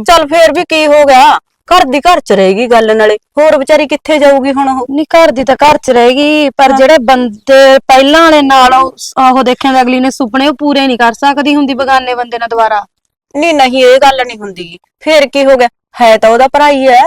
ਚੱਲ ਫੇਰ ਵੀ ਕੀ ਹੋ ਗਿਆ? ਘਰ ਦੀ ਘਰ ਚ ਰਹੇਗੀ ਗੱਲ ਨਾਲੇ। ਹੋਰ ਵਿਚਾਰੀ ਕਿੱਥੇ ਜਾਊਗੀ ਹੁਣ ਉਹ? ਨਹੀਂ ਘਰ ਦੀ ਤਾਂ ਘਰ ਚ ਰਹੇਗੀ ਪਰ ਜਿਹੜੇ ਬੰਦੇ ਪਹਿਲਾਂ ਵਾਲੇ ਨਾਲ ਉਹ ਉਹ ਦੇਖਿਆ ਅਗਲੀ ਨੇ ਸੁਪਨੇ ਉਹ ਪੂਰੇ ਨਹੀਂ ਕਰ ਸਕਦੀ ਹੁੰਦੀ ਬਗਾਨੇ ਬੰਦੇ ਨਾਲ ਦੁਬਾਰਾ। ਨਹੀਂ ਨਹੀਂ ਇਹ ਗੱਲ ਨਹੀਂ ਹੁੰਦੀ। ਫੇਰ ਕੀ ਹੋ ਗਿਆ? ਹੈ ਤਾਂ ਉਹਦਾ ਭਰਾ ਹੀ ਹੈ।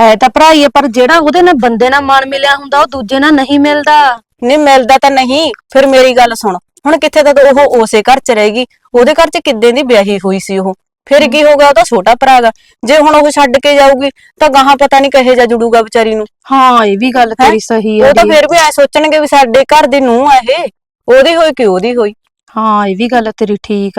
ਹੈ ਤਾਂ ਭਰਾ ਹੀ ਹੈ ਪਰ ਜਿਹੜਾ ਉਹਦੇ ਨਾਲ ਬੰਦੇ ਨਾਲ ਮਨ ਮਿਲਿਆ ਹੁੰਦਾ ਉਹ ਦੂਜੇ ਨਾਲ ਨਹੀਂ ਮਿਲਦਾ। ਨਹੀਂ ਮਿਲਦਾ ਤਾਂ ਨਹੀਂ। ਫਿਰ ਮੇਰੀ ਗੱਲ ਸੁਣ। ਹੁਣ ਕਿੱਥੇ ਤੱਕ ਉਹ ਉਸੇ ਘਰ ਚ ਰਹੇਗੀ ਉਹਦੇ ਘਰ ਚ ਕਿੱਦਾਂ ਦੀ ਵਿਆਹੀ ਹੋਈ ਸੀ ਉਹ? ਫਿਰ ਕੀ ਹੋ ਗਿਆ? ਉਹਦਾ ਛੋਟਾ ਭਰਾ ਗਾ। ਜੇ ਹੁਣ ਉਹ ਛੱਡ ਕੇ ਜਾਊਗੀ ਤਾਂ ਗਾਹਾਂ ਪਤਾ ਨਹੀਂ ਕਹੇ ਜਾ ਜੁੜੂਗਾ ਵਿਚਾਰੀ ਨੂੰ। ਹਾਂ ਇਹ ਵੀ ਗੱਲ ਤੇਰੀ ਸਹੀ ਹੈ ਉਹ ਤਾਂ ਫਿਰ ਵੀ ਐ ਸੋਚਣਗੇ ਵੀ ਸਾਡੇ ਘਰ ਦੀ ਨੂੰ ਆ ਇਹ। ਉਹਦੀ ਹੋਈ ਕਿ ਉਹਦੀ ਹੋਈ? ਹਾਂ ਇਹ ਵੀ ਗੱਲ ਤੇਰੀ ਠੀਕ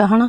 ਆ ਹਨਾ?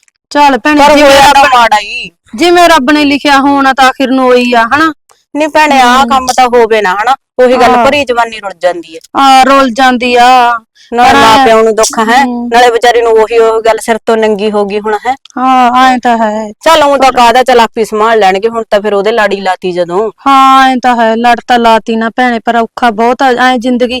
ਚੱਲ ਭੈਣ ਪਰ ਜਿਵੇਂ ਹੋਇਆ ਤਾਂ ਰੱਬ ਮਾੜਾ ਹੀ। ਜਿਵੇਂ ਰੱਬ ਨੇ ਲਿਖਿਆ ਹੋਣਾ ਤਾਂ ਆਖਿਰ ਨੂੰ ਉਹੀ ਆ ਹਨਾ? ਨਹੀਂ ਭੈਣੇ ਆ ਕੰਮ ਤਾਂ ਹੋਵੇ ਨਾ ਹਨਾ? ਉਹੀ ਗੱਲ ਹਾਂ। ਭਰੀ ਜਵਾਨੀ ਰੁੱਲ ਜਾਂਦੀ ਹੈ। ਆ ਰੋਲ ਜਾਂਦੀ ਆ। ਨਾਲੇ ਪਰ ਮਾਂ ਪਿਓ ਨੂੰ ਦੁੱਖ ਹੈ ਹਮ। ਨਾਲੇ ਵਿਚਾਰੀ ਨੂੰ ਉਹੀ ਉਹ ਗੱਲ ਸਿਰ ਤੋਂ ਨੰਗੀ ਹੋ ਗਈ ਹੁਣ ਹੈ? ਹਾਂ ਐ ਤਾਂ ਹੈ। ਚੱਲ ਉਹ ਤਾਂ ਕਾਹਦਾ ਚੱਲ ਆਪੀ ਸੰਭਾਲ ਲੈਣਗੇ ਹੁਣ ਤਾਂ ਫਿਰ ਉਹਦੇ ਲਾੜੀ ਲਾਤੀ ਜਦੋਂ। ਹਾਂ ਐ ਤਾਂ ਹੈ ਲੜ ਤਾਂ ਲਾਤੀ ਨਾ ਭੈਣੇ ਪਰ ਔਖਾ ਬਹੁਤ ਆ ਐ ਜ਼ਿੰਦਗੀ।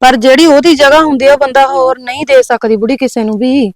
ਪਰ ਜਿਹੜੀ ਉਹਦੀ ਜਗ੍ਹਾ ਹੁੰਦੀ ਆ ਉਹ ਬੰਦਾ ਹੋਰ ਨਹੀਂ ਦੇ ਸਕਦੀ ਬੁੜੀ ਕਿਸੇ ਨੂੰ ਵੀ।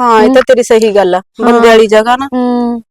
ਹਾਂ ਇਹ ਤਾਂ ਤੇਰੀ ਸਹੀ ਗੱਲ ਆ। ਬੰਦੇ ਵਾਲੀ ਜਗ੍ਹਾ ਨਾ ਹੂੰ।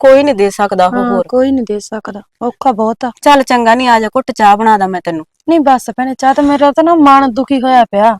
ਕੋਈ ਨਹੀਂ ਦੇ ਸਕਦਾ ਉਹ ਹੋਰ। ਕੋਈ ਨਹੀਂ ਦੇ ਸਕਦਾ। ਔਖਾ ਬਹੁਤ ਆ। ਚੱਲ ਚੰਗਾ ਨਹੀਂ ਆ ਜਾ ਘੁੱਟ ਚਾਹ ਬਣਾ ਦਾਂ ਮੈਂ ਤੈਨੂੰ। ਨਹੀਂ ਬਸ ਭੈਣੇ ਚਾਹ ਤਾਂ ਮੇਰਾ ਤਾਂ ਨਾ ਮਨ ਦੁਖੀ ਹੋਇਆ ਪਿਆ।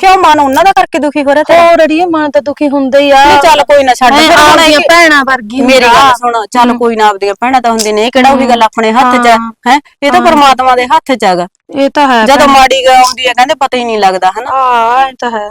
ਕਿਉਂ ਮਨ ਉਹਨਾਂ ਦਾ ਕਰਕੇ ਦੁਖੀ ਹੋ ਰਿਹਾ ਤੇ ਹੋਰ ਅੜੀਏ ਮਨ ਤਾਂ ਦੁਖੀ ਹੁੰਦਾ ਹੀ ਆ। ਨਹੀਂ ਚੱਲ ਕੋਈ ਨਾ ਛੱਡ ਫਿਰ ਹੁਣ ਇਹ- ਭੈਣਾਂ ਵਰਗੀ ਮੇਰੀ। ਗੱਲ ਸੁਣ ਚੱਲ ਕੋਈ ਨਾ ਆਪਦੀਆਂ ਭੈਣਾਂ ਤਾਂ ਹੁੰਦੀ ਨੇ ਇਹ ਕਿਹੜਾ ਉਹੀ ਗੱਲ ਆਪਣੇ ਹੱਥ 'ਚ ਹੈ ਹਾਂ। ਹੈ? ਇਹ ਤਾਂ ਪਰਮਾਤਮਾ ਦੇ ਹੱਥ 'ਚ ਹੈਗਾ। ਇਹ ਤਾਂ ਹੈ ਜਦੋਂ ਮਾੜੀ ਗਾ ਆਉਂਦੀ ਹੈ ਕਹਿੰਦੇ ਪਤਾ ਹੀ ਨਹੀਂ ਲੱਗਦਾ ਹਨਾ? ਹਾਂ ਇਹ ਤਾਂ ਹੈ।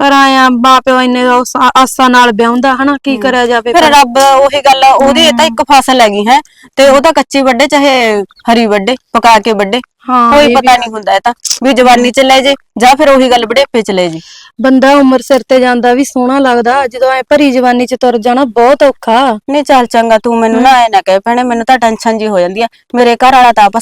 ਪਰ ਆਇਆ ਮਾਪਿਓ ਇੰਨੇ ਉਸ ਆਸਾਂ ਨਾਲ ਵਿਆਹੁੰਦਾ ਹਨਾ? ਕੀ ਕਰਿਆ ਜਾਵੇ ਫਿਰ ਰੱਬ ਉਹੀ ਗੱਲ ਆ, ਉਹਦੀ ਇਹ ਤਾਂ ਇੱਕ ਫਸਲ ਹੈਗੀ ਹੈ? ਤੇ ਉਹ ਤਾਂ ਕੱਚੀ ਵੱਡੇ ਚਾਹੇ ਹਰੀ ਵੱਡੇ ਪਕਾ ਕੇ ਵੱਡੇ ਹਾਂ ਕੋਈ ਇਹ ਪਤਾ ਨਹੀਂ ਹੁੰਦਾ ਇਹ ਤਾਂ ਵੀ ਜਵਾਨੀ ਚ ਲੈ ਜੇ ਜਾਂ ਫਿਰ ਉਹੀ ਗੱਲ ਬੁਢੇਪੇ ਚ ਲੈ ਜੇ। ਬੰਦਾ ਉਮਰ ਸਿਰ ਤੇ ਜਾਂਦਾ ਵੀ ਸੋਹਣਾ ਲੱਗਦਾ ਜਦੋਂ ਐ ਭਰੀ ਜਵਾਨੀ ਚ ਤੁਰ ਜਾਣਾ ਬਹੁਤ ਔਖਾ। ਨਹੀਂ ਚੱਲ ਚੰਗਾ ਤੂੰ ਮੈਨੂੰ ਨਾ ਐ ਨਾ ਕਹਿ ਭੈਣੇ ਮੈਨੂੰ ਤਾਂ ਟੈਨਸ਼ਨ ਜੀ ਹੋ ਜਾਂਦੀ ਆ। ਮੇਰੇ ਘਰ ਵਾਲਾ ਤਾਂ ਆਪ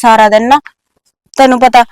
ਸਾਰਾ ਦਿਨ ਨਾ ਤੈਨੂੰ ਪਤਾ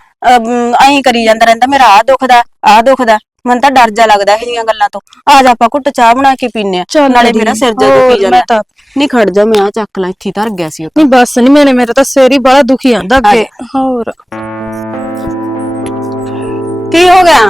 ਐਂ ਕਰੀ ਜਾਂਦਾ ਰਹਿੰਦਾ ਮੇਰਾ ਆ ਦੁਖਦਾ ਆ ਦੁਖਦਾ ਮੈਨੂੰ ਤਾਂ ਡਰ ਜਾ ਲੱਗਦਾ ਇਹ ਜੀਆਂ ਗੱਲਾਂ ਤੋਂ। ਆ ਜਾ ਆਪਾਂ ਘੁੱਟ ਚਾਹ ਬਣਾ ਕੇ ਪੀਨੇ ਆ ਚੱਲ ਨਾਲੇ ਮੇਰਾ ਸਿਰ ਜਾ ਹੋਰ ਜਾਂਦਾ। ਮੈਂ ਤਾਂ- ਨਹੀਂ ਖੜ ਜਾ ਮੈਂ ਆ ਚੱਕ ਲਾਂ ਇੱਥੇ ਹੀ ਧਰ ਗਿਆ ਸੀ ਉਹ ਤਾਂ। ਨਹੀਂ ਬਸ ਨਹੀਂ ਮੈਨੇ ਮੇਰਾ ਤਾਂ ਸਿਰ ਹੀ ਬੜਾ ਦੁਖੀ ਆਂਦਾ ਅੱਗੇ। ਹੋਰ। ਕੀ ਹੋ ਗਿਆ?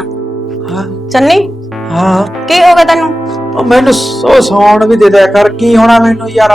ਹਾਂ। ਚੰਨੀ? ਹਾਂ। ਕੀ ਹੋ ਗਿਆ ਤੈਨੂੰ? ਉਹ ਮੈਨੂੰ ਸੋ ਸੌਣ ਵੀ ਦੇ ਦਿਆ ਕਰ ਕੀ ਹੋਣਾ ਮੈਨੂੰ ਯਾਰ?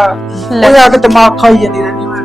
ਉਹ ਆ ਕੇ ਦਿਮਾਗ ਖਾਈ ਜਾਂਦੀ ਰਹਿੰਦੀ ਮੈਂ।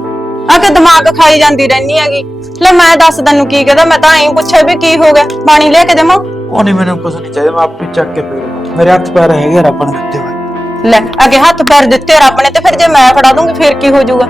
ਆ ਕੇ ਦਿਮਾਗ ਖਾਈ ਜਾਂਦੀ ਰਹਿਨੀ ਹੈਗੀ। ਲੈ ਮੈਂ ਦੱਸ ਤੈਨੂੰ ਕੀ ਕਹਦਾ ਮੈਂ ਤਾਂ ਐਂ ਪੁੱਛਿਆ ਵੀ ਕੀ ਹੋ ਗਿਆ। ਪਾਣੀ ਲੈ ਕੇ ਦੇਵਾਂ? ਉਹ ਨਹੀਂ ਮੈਨੂੰ ਕੁਝ ਨਹੀਂ ਚਾਹੀਦਾ ਮੈਂ ਆਪੇ ਚੱਕ ਕੇ ਪੀ ਲੂੰਗਾ ਮੇਰੇ ਹੱਥ ਪੈਰ ਹੈਗੇ ਰੱਬ ਨੇ ਦਿੱਤੇ ਹੋਏ। ਲੈ ਅੱਗੇ ਹੱਥ ਪੈਰ ਦਿੱਤੇ ਰੱਬ ਨੇ ਤੇ ਫਿਰ ਜੇ ਮੈਂ ਫੜਾ ਦੂੰਗੀ ਫਿਰ ਕੀ ਹੋ ਜਾਊਗਾ?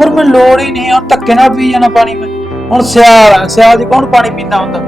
ਪਰ ਮੈਂ ਲੋੜ ਹੀ ਨਹੀਂ ਹੁਣ ਧੱਕੇ ਨਾਲ ਪੀ ਜਾਣਾ ਪਾਣੀ ਮੈਂ। ਹੁਣ ਸਿਆਲ ਆ ਸਿਆਲ ਦੀ ਕੌਣ ਪਾਣੀ ਪੀਂਦਾ ਹੁੰਦਾ?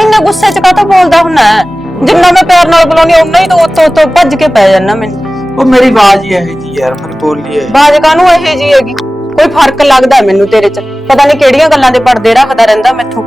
ਇੰਨੇ ਗੁੱਸੇ ਚ ਕਾਹਤੋਂ ਬੋਲਦਾ ਹੁੰਨਾ ਹੈ? ਜਿੰਨਾ ਮੈਂ ਪਿਆਰ ਨਾਲ ਬੁਲਾਉਣੀ ਉਨਾ ਹੀ ਤੂੰ ਉੱਤੋਂ ਉੱਤੋਂ ਭੱਜ ਕੇ ਪੈ ਜਾਣਾ ਮੈਨੂੰ। ਉਹ ਮੇਰੀ ਆਵਾਜ਼ ਹੀ ਇਹੋ ਜੀ ਯਾਰ ਮੇਰੀ ਬੋਲੀ ਹੈ। ਬਾਜ ਕਾਹਨੂੰ ਇਹੋ ਜੀ ਹੈਗੀ? ਕੋਈ ਫ਼ਰਕ ਲੱਗਦਾ ਮੈਨੂੰ ਤੇਰੇ ਚ? ਪਤਾ ਨਹੀਂ ਕਿਹੜੀਆਂ ਗੱਲਾਂ ਦੇ ਪਰਦੇ ਰੱਖਦਾ ਰਹਿੰਦਾ ਮੈਥੋਂ।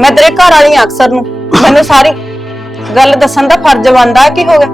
ਮੈਂ ਤੇਰੇ ਘਰ ਵਾਲੀ ਆਂ ਅਕਸਰ ਨੂੰ। ਮੈਨੂੰ ਸਾਰੀ ਗੱਲ ਦੱਸਣ ਦਾ ਫਰਜ਼ ਬਣਦਾ ਕੀ ਹੋ ਗਿਆ।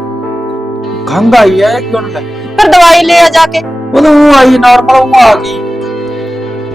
ਖੰਗ ਆਈ ਹੈ ਕਿਉਂ ਲੈ ਫਿਰ ਦਵਾਈ ਲੈ ਆ ਜਾ ਕੇ। ਉਦੋਂ ਉਹ ਆਈ ਨਾਰਮਲ ਉਹ ਆ ਗਈ।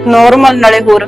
ਨੋਰਮਲ ਨਾਲੇ ਹੋਰ।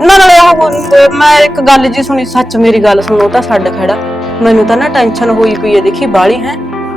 ਨਾ ਨਾਲੇ ਉਹ ਮੈਂ ਇੱਕ ਗੱਲ ਜੀ ਸੁਣੀ ਸੱਚ ਮੇਰੀ ਗੱਲ ਸੁਣੋ ਤਾਂ ਛੱਡ ਖੜਾ। ਮੈਨੂੰ ਤਾਂ ਨਾ ਟੈਨਸ਼ਨ ਹੋਈ ਪਈ ਹੈ ਦੇਖੀ ਬਾਲੀ ਹੈ।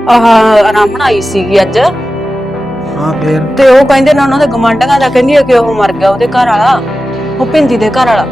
ਆਹ ਆਰਾਮਣ ਆਈ ਸੀਗੀ ਅੱਜ। ਹਾਂ ਫੇਰ। ਤੇ ਉਹ ਕਹਿੰਦੇ ਨਾ ਉਹਨਾਂ ਦੇ ਗਮਾਂਡਾਂ ਦਾ ਕਹਿੰਦੀ ਹੈ ਕਿ ਉਹ ਮਰ ਗਿਆ ਉਹਦੇ ਘਰ ਵਾਲਾ ਉਹ ਪਿੰਦੀ ਦੇ ਘਰ ਵਾਲਾ।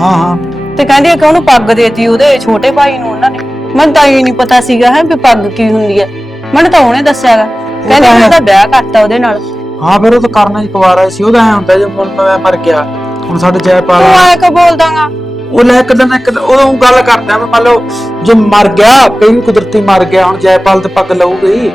ਹਾਂ ਹਾਂ। ਤੇ ਕਹਿੰਦੀ ਕਿ ਉਹਨੂੰ ਪੱਗ ਦੇਤੀ ਉਹਦੇ ਛੋਟੇ ਭਾਈ ਨੂੰ ਉਹਨਾਂ ਨੇ। ਮੈਨੂੰ ਤਾਂ ਇਹ ਨਹੀਂ ਪਤਾ ਸੀਗਾ ਹੈ ਵੀ ਪੱਗ ਕੀ ਹੁੰਦੀ ਹੈ ਮੈਨੂੰ ਤਾਂ ਉਹਨੇ ਦੱਸਿਆਗਾ। ਕਹਿੰਦੀ ਤਾਂ ਹੈ। ਉਹਦਾ ਵਿਆਹ ਕਰਤਾ ਉਹਦੇ ਨਾਲ। ਹਾਂ ਫਿਰ ਉਹ ਤਾਂ ਕਰਨਾ ਹੀ ਕੁਵਾਰਾ ਸੀ। ਉਹਦਾ ਐ ਹੁੰਦਾ ਜੇ ਹੁਣ ਮੈਂ ਮਰ ਗਿਆ ਹੁਣ ਸਾਡੇ ਜੈਪਾਲ ਤੂੰ ਆਏ ਕੋ ਬੋਲਦਾਗਾ? ਉਹ ਲੈ ਇੱਕ ਦਿਨ ਇੱਕ ਦਿਨ- ਉਦੋਂ ਗੱਲ ਕਰਦਾ ਮੈਂ ਮੰਨ ਲਓ ਜੇ ਮਰ ਗਿਆ ਕਈ ਕੁਦਰਤੀ ਮਰ ਗਿਆ ਹੁਣ ਜੈਪਾਲ ਤੇ ਪੱਗ ਲਊਗੀ।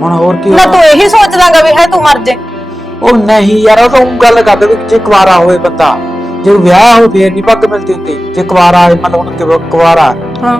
ਹੁਣ ਹੋਰ ਕੀ ਨਾ ਹੋਣਾ? ਤੂੰ ਇਹੀ ਸੋਚਦਾਗਾ ਵੀ ਹੈ ਤੂੰ ਮਰ ਜੇ। ਉਹ ਨਹੀਂ ਯਾਰ ਉਹ ਤਾਂ ਊਂ ਗੱਲ ਕਰਦਾ ਵੀ ਜੇ ਕੁਵਾਰਾ ਹੋਵੇ ਬੰਦਾ। ਜੇ ਵਿਆਹ ਹੋਵੇ ਫੇਰ ਨਹੀਂ ਪੱਗ ਮਿਲਦੀ ਹੁੰਦੀ। ਜੇ ਕੁਵਾਰਾ ਹੈ ਮੰਨ ਲਓ ਹੁਣ ਕਿ ਕੁਵਾਰਾ ਹਾਂ।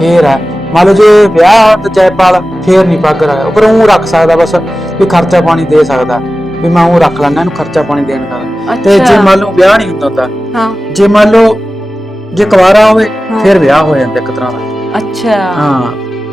ਫੇਰ ਹੈ। ਮੰਨ ਲਓ ਜੇ ਵਿਆਹ ਹੋਵੇ ਤਾਂ ਜੈਪਾਲ ਫੇਰ ਨਹੀਂ ਪੱਗ ਰੱਖ ਪਰ ਉਹ ਰੱਖ ਸਕਦਾ ਬਸ ਵੀ ਖਰਚਾ ਪਾਣੀ ਦੇ ਸਕਦਾ। ਵੀ ਮੈਂ ਉਹ ਰੱਖ ਲੈਣਾ ਇਹਨੂੰ ਖਰਚਾ ਪਾਣੀ ਦੇਣ ਦਾ। ਤੇ ਜੇ ਅੱਛਾ। ਮੰਨ ਲਓ ਵਿਆਹ ਨਹੀਂ ਹੁੰਦਾ ਤਾਂ। ਹਾਂ। ਜੇ ਮੰਨ ਲਓ ਜੇ ਕੁਵਾਰਾ ਹੋਵੇ ਹਾਂ। ਫਿਰ ਵਿਆਹ ਹੋ ਜਾਂਦਾ ਇੱਕ ਤਰ੍ਹਾਂ ਦਾ ਅੱਛਾ। ਹਾਂ।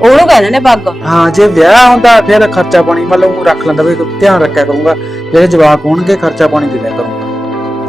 ਉਹਨੂੰ ਕਹਿੰਦੇ ਨੇ ਪੱਗ। ਹਾਂ ਜੇ ਵਿਆਹ ਹੁੰਦਾ ਫਿਰ ਖਰਚਾ ਪਾਣੀ ਮਤਲਬ ਉਹ ਰੱਖ ਲੈਂਦਾ ਵੀ ਧਿਆਨ ਰੱਖਿਆ ਕਰੂੰਗਾ। ਜਿਹੜੇ ਜਵਾਕ ਹੋਣਗੇ ਖਰਚਾ ਪਾਣੀ ਦੇ ਦਿਆ ਕਰੂੰਗਾ।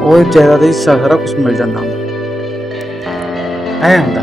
ਉਹ ਜਾਇਦਾਦ ਹਿੱਸਾ ਸਾਰਾ ਕੁਝ ਮਿਲ ਜਾਂਦਾ। ਐ ਹੁੰਦਾ।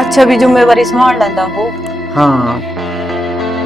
ਅੱਛਾ ਵੀ ਜ਼ਿੰਮੇਵਾਰੀ ਸੰਭਾਲ ਲੈਂਦਾ ਉਹ। ਹਾਂ।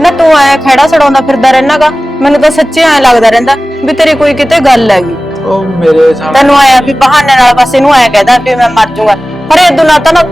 ਨਾ ਤੂੰ ਐ ਖੜਾ ਛਡਾਉਂਦਾ ਫਿਰਦਾ ਰਹਿਣਾਗਾ ਮੈਨੂੰ ਤਾਂ ਸੱਚੀ ਐ ਲੱਗਦਾ ਰਹਿੰਦਾ ਵੀ ਤੇਰੀ ਕੋਈ ਕਿਤੇ ਗੱਲ ਹੈਗੀ। ਉਹ ਮੇਰੇ ਸਾਲ ਤੈਨੂੰ ਆਇਆ ਵੀ ਬਹਾਨੇ ਨਾਲ ਬਸ ਇਹਨੂੰ ਐ ਕਹਿਦਾ ਵੀ ਮੈਂ ਮਰ ਜਾਊਗਾ ਪਰ ਇਹ ਦੁਨਾ ਤਾਂ ਨਾ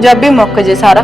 ਜਦ ਵੀ ਮੁੱਕ ਜੇ ਸਾਰਾ।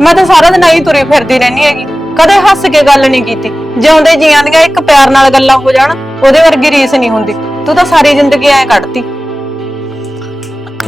ਮੈਂ ਤਾਂ ਸਾਰਾ ਦਿਨ ਆਈ ਤੁਰੀ ਫਿਰਦੀ ਰਹਿਣੀ ਹੈਗੀ। ਕਦੇ ਹੱਸ ਕੇ ਗੱਲ ਨਹੀਂ ਕੀਤੀ। ਜਿਉਂਦੇ ਜੀਆਂ ਦੀਆਂ ਇੱਕ ਪਿਆਰ ਨਾਲ ਗੱਲਾਂ ਹੋ ਜਾਣ ਉਹਦੇ ਵਰਗੀ ਰੀਸ ਨਹੀਂ ਹੁੰਦੀ। ਤੂੰ ਤਾਂ ਸਾਰੀ ਜ਼ਿੰਦਗੀ ਐ ਕੱਢਤੀ।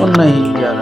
ਉਹ ਨਹੀਂ ਯਾਰ।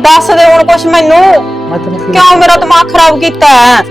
ਦੱਸ ਦੇ ਹੁਣ ਕੁਛ ਮੈਨੂੰ। ਮੈਂ ਤੈਨੂੰ ਕੀ ਕਿਉਂ ਮੇਰਾ ਦਿਮਾਗ ਖਰਾਬ ਕੀਤਾ ਹੈ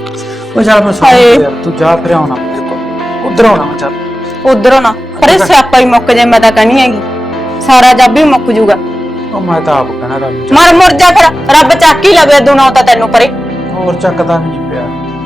ਉਹ ਚੱਲ ਮੈਂ ਹਾਏ। ਸੁਣ ਯਾਰ ਤੂੰ ਜਾ ਫਿਰ ਆਉਣਾ। ਮੇਰੇ ਕੋਲ ਉਧਰ ਆਉਣਾ ਮੈਂ ਚੱਲ। ਉਧਰੋਂ ਨਾ ਪਰੇ ਸਿਆਪਾ ਹੀ ਮੁੱਕ ਜੇ ਮੈਂ ਤਾਂ ਕਹਣੀ ਹੈਗੀ। ਸਾਰਾ ਜੱਬ ਹੀ ਮੁੱਕ ਜੂਗਾ। ਉਹ ਮੈਂ ਤਾਂ ਆਪ ਕਹਿਣਾ ਰੱਬ ਨੂੰ। ਮਰ ਮੁਰ ਜਾ ਫਿਰ। ਰੱਬ ਚੱਕ ਹੀ ਲਵੇ ਦੁਨਾ ਤਾਂ ਤੈਨੂੰ ਪਰੇ ਹੋਰ ਚੱਕਦਾ ਵੀ ਨਹੀਂ ਪਿਆ।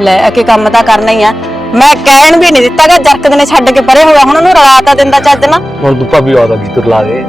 ਲੈ ਕੇ ਕੰਮ ਤਾਂ ਕਰਨਾ ਹੀ ਆ। ਮੈਂ ਕਹਿਣ ਵੀ ਨਹੀਂ ਦਿੱਤਾਗਾ ਜਰਕਦ ਨੇ ਛੱਡ ਕੇ ਪਰੇ ਹੋਇਆ ਹੁਣ ਉਹਨੂੰ ਰਲਾ ਤਾਂ ਦਿੰਦਾ ਚੱਜ ਨਾ ਹੁਣ ਤੂੰ ਭਾਬੀ ਆਦਾ ਗੀਤਰ ਲਾ ਦੇ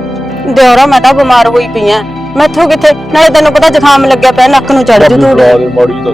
ਦਿਓਰਾ ਮੈਂ ਤਾਂ ਬਿਮਾਰ ਹੋਈ ਪਈ ਆ। ਮੈਥੋਂ ਕਿੱਥੇ? ਨਾਲੇ ਤੈਨੂੰ ਪਤਾ ਜ਼ੁਕਾਮ ਲੱਗਿਆ ਪਿਆ ਨੱਕ ਨੂੰ ਚੜ ਜੂ ਦੇ ਮਾੜੀ ਤਾਂ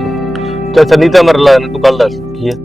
ਚੱਲ ਸੰਨੀ ਤਾਂ ਮਰ ਲਾ ਤੂੰ ਗੱਲ ਦੱਸ ਕੀ ਹੈ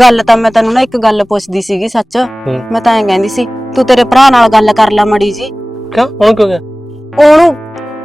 ਗੱਲ ਤਾਂ ਮੈਂ ਤੈਨੂੰ ਨਾ ਇੱਕ ਗੱਲ ਪੁੱਛਦੀ ਸੀਗੀ ਸੱਚ। ਮੈਂ ਤਾਂ ਐਂ ਕਹਿੰਦੀ ਸੀ ਤੂੰ ਤੇਰੇ ਭਰਾ ਨਾਲ ਗੱਲ ਕਰ ਲੈ ਮੜੀ ਜੀ ਕਿਉਂ? ਹੁਣ ਕਿਉਂ ਗਿਆ ਉਹਨੂੰ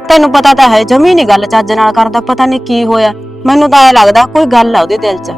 ਤੈਨੂੰ ਪਤਾ ਤਾਂ ਹੈ ਜਮੀ ਨਹੀਂ ਗੱਲ ਚੱਜ ਨਾਲ ਕਰਦਾ ਪਤਾ ਨਹੀਂ ਕੀ ਹੋਇਆ। ਮੈਨੂੰ ਤਾਂ ਐ ਲੱਗਦਾ ਕੋਈ ਗੱਲ ਆ ਉਹਦੇ ਦਿਲ 'ਚ।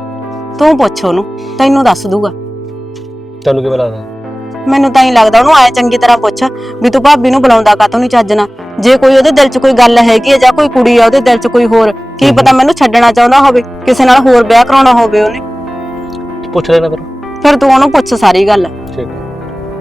ਤੂੰ ਪੁੱਛ ਉਹਨੂੰ ਤੈਨੂੰ ਦੱਸ ਦੂਗਾ। ਤੈਨੂੰ ਕਿਵੇਂ ਲੱਗਦਾ? ਮੈਨੂੰ ਤਾਂ ਹੀ ਲੱਗਦਾ ਉਹਨੂੰ ਐ ਚੰਗੀ ਤਰ੍ਹਾਂ ਪੁੱਛ ਵੀ ਤੂੰ ਭਾਬੀ ਨੂੰ ਬੁਲਾਉਂਦਾ ਕਾਤੋਂ ਨਹੀਂ ਚੱਜ ਨਾਲ? ਜੇ ਕੋਈ ਉਹਦੇ ਦਿਲ 'ਚ ਕੋਈ ਗੱਲ ਹੈਗੀ ਹੈ ਜਾਂ ਕੋਈ ਕੁੜੀ ਆ ਉਹਦੇ ਦਿਲ 'ਚ ਕੋਈ ਹੋਰ ਕੀ ਪਤਾ ਮੈਨੂੰ ਛੱਡਣਾ ਚਾਹੁੰਦਾ ਹੋਵੇ ਕਿਸੇ ਨਾਲ ਹੋਰ ਵਿਆਹ ਕਰਾਉਣਾ ਹੋਵੇ ਉਹਨੇ। ਪੁੱਛ ਲੈਣਾ ਫਿਰ। ਫਿਰ ਤੂੰ ਉਹਨੂੰ ਪੁੱਛ ਸਾਰੀ ਗੱਲ। ਠੀਕ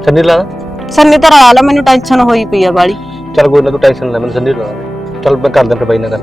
ਸੰਨੀ ਲਾ। ਸੰਨੀ ਤਾਂ ਰਲਾ ਮੈਨੂੰ ਟੈਨਸ਼ਨ ਹੋਈ ਪਈ ਆ ਬਾਲੀ ਚੱਲ ਕੋਈ ਨਾ ਤੂੰ ਟੈਨਸ਼ਨ ਲੈ ਮੈਨੂੰ ਸੰਨੀ ਲਾ। ਚੱਲ ਮੈਂ ਕਰਦਾ ਫਿਰ ਬਾਈ ਨਾਲ ਗੱਲ।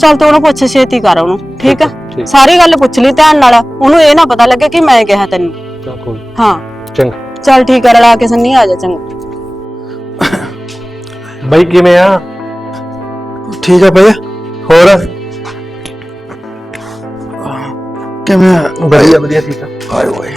ਚੱਲ ਤੂੰ ਉਹਨੂੰ ਪੁੱਛ ਛੇਤੀ ਕਰ ਉਹਨੂੰ ਠੀਕ ਆ? ਠੀਕ। ਸਾਰੀ ਗੱਲ ਪੁੱਛ ਲਈ ਧਿਆਨ ਨਾਲ ਉਹਨੂੰ ਇਹ ਨਾ ਪਤਾ ਲੱਗੇ ਕਿ ਮੈਂ ਕਿਹਾ ਤੈਨੂੰ। ਚੱਲ ਕੋਈ ਹਾਂ। ਚੰਗਾ। ਚੱਲ ਠੀਕ ਆ ਰਲਾ ਕੇ ਸੰਨੀ ਆ ਜਾ ਚੰਗਾ। ਬਾਈ ਕਿਵੇਂ ਆ? ਠੀਕ ਆ ਭਈਆ। ਹੋਰ? ਕਿਵੇਂ ਆ? ਵਧੀਆ ਵਧੀਆ ਠੀਕ ਆ। ਹਾਏ ਓਏ।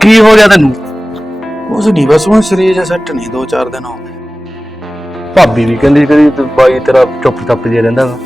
ਕੀ ਹੋ ਗਿਆ ਤੈਨੂੰ? ਉਸ ਨਹੀਂ ਬਸ ਹੁਣ ਸਰੀਰ ਜਿਹਾ ਸੈੱਟ ਨਹੀਂ ਦੋ ਚਾਰ ਦਿਨ ਹੋ ਗਏ। ਭਾਬੀ ਵੀ ਕਹਿੰਦੀ ਕਦੀ ਤੂੰ ਬਾਈ ਤੇਰਾ ਚੁੱਪ ਚਾਪ ਜੇ ਰਹਿੰਦਾ ਵਾ।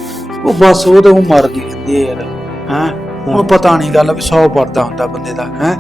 ਉਹ ਬਸ ਉਹ ਤੇ ਉਹ ਮਰਦੀ ਰਹਿੰਦੀ ਹੈ ਯਾਰ। ਹੈ? ਹੁਣ ਪਤਾ ਨਹੀਂ ਗੱਲ ਵੀ 100 ਪਰਦਾ ਹੁੰਦਾ ਬੰਦੇ ਦਾ ਹੈ?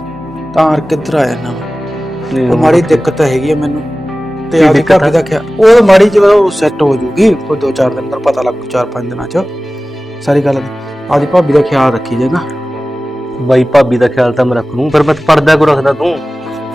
ਤਾਂ ਕਿੱਧਰ ਆ ਨਹੀਂ ਉਹ ਮਾੜੀ ਦਿੱਕਤ ਹੈਗੀ ਹੈ ਮੈਨੂੰ। ਤੇ ਕੀ ਆਦੀ ਦਿੱਕਤ ਦਾ ਖਿਆਲ ਉਹ ਮਾੜੀ ਜਦੋਂ ਉਹ ਸੈੱਟ ਹੋ ਜੂਗੀ ਕੋਈ ਦੋ ਚਾਰ ਦਿਨ ਤੱਕ ਪਤਾ ਲੱਗੂ ਚਾਰ ਪੰਜ ਦਿਨਾਂ ਚ। ਸਾਰੀ ਗੱਲ ਆਦੀ ਭਾਬੀ ਦਾ ਖਿਆਲ ਰੱਖੀ ਜਾਏਗਾ। ਬਾਈ ਭਾਬੀ ਦਾ ਖਿਆਲ ਤਾਂ ਮੈਂ ਰੱਖ ਲੂੰ ਫਿਰ ਮੈਂ ਪਰਦਾ ਕੋ ਰੱਖਦਾ ਤੂੰ?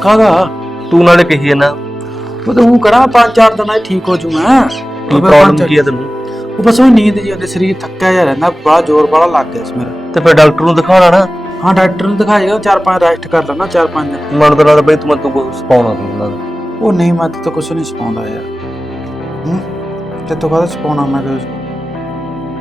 ਕਾਹਦਾ? ਤੂੰ ਨਾਲੇ ਕਹੀ ਨਾ ਉਹ ਤਾਂ ਉਹ ਕਰਾਂ ਪੰਜ ਚਾਰ ਦਿਨਾਂ 'ਚ ਠੀਕ ਹੋ ਜੂ ਮੈਂ ਕੀ ਪ੍ਰੋਬਲਮ ਕੀ ਹੈ ਤੈਨੂੰ? ਉਹ ਬਸ ਉਹ ਨੀਂਦ ਜੀ ਆਉਂਦੀ ਸਰੀਰ ਥੱਕਿਆ ਜਿਹਾ ਰਹਿੰਦਾ ਬੜਾ ਜ਼ੋਰ ਬੜਾ ਲੱਗ ਗਿਆ ਸੀ ਮੇਰਾ। ਤੇ ਫਿਰ ਡਾਕਟਰ ਨੂੰ ਦਿਖਾਉਣਾ ਨਾ ਹਾਂ ਡਾਕਟਰ ਨੂੰ ਦਿਖਾਏਗਾ ਚਾਰ ਪੰਜ ਰੈਸਟ ਕਰ ਲੈਣਾ ਚਾਰ ਪੰਜ ਦਿਨ। ਮਨ ਤਾਂ ਲੱਗਦਾ ਬਈ ਤੂੰ ਮੈਨੂੰ ਕੁਝ ਸਪਾਉਣਾ ਤੂੰ ਉਹ ਨਹੀਂ ਮੈਂ ਤਾਂ ਕੁਝ ਨਹੀਂ ਸਪਾਉਂਦਾ ਯਾਰ। ਹੂੰ ਤੇ ਤੂੰ ਕਹਦਾ ਸਪਾਉਣਾ ਮੈਂ ਕੁਛ?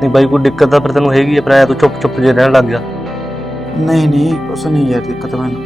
ਨਹੀਂ ਬਾਈ ਕੋਈ ਦਿੱਕਤ ਤਾਂ ਫਿਰ ਤੈਨੂੰ ਹੈਗੀ ਹੈ ਪਰ ਐ ਤੂੰ ਚੁੱਪ ਚੁੱਪ ਜੇ ਰਹਿਣ ਲੱਗ ਗਿਆ ਨਹੀਂ ਨਹੀਂ ਕੁਛ ਨਹੀਂ ਯਾਰ ਦਿੱਕਤ ਮੈਨੂੰ।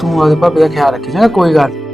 ਤੂੰ ਆਦੇ ਭਾਬੀ ਦਾ ਖਿਆਲ ਰੱਖੀ ਜਾ ਕੋਈ ਗੱਲ ਨੀ।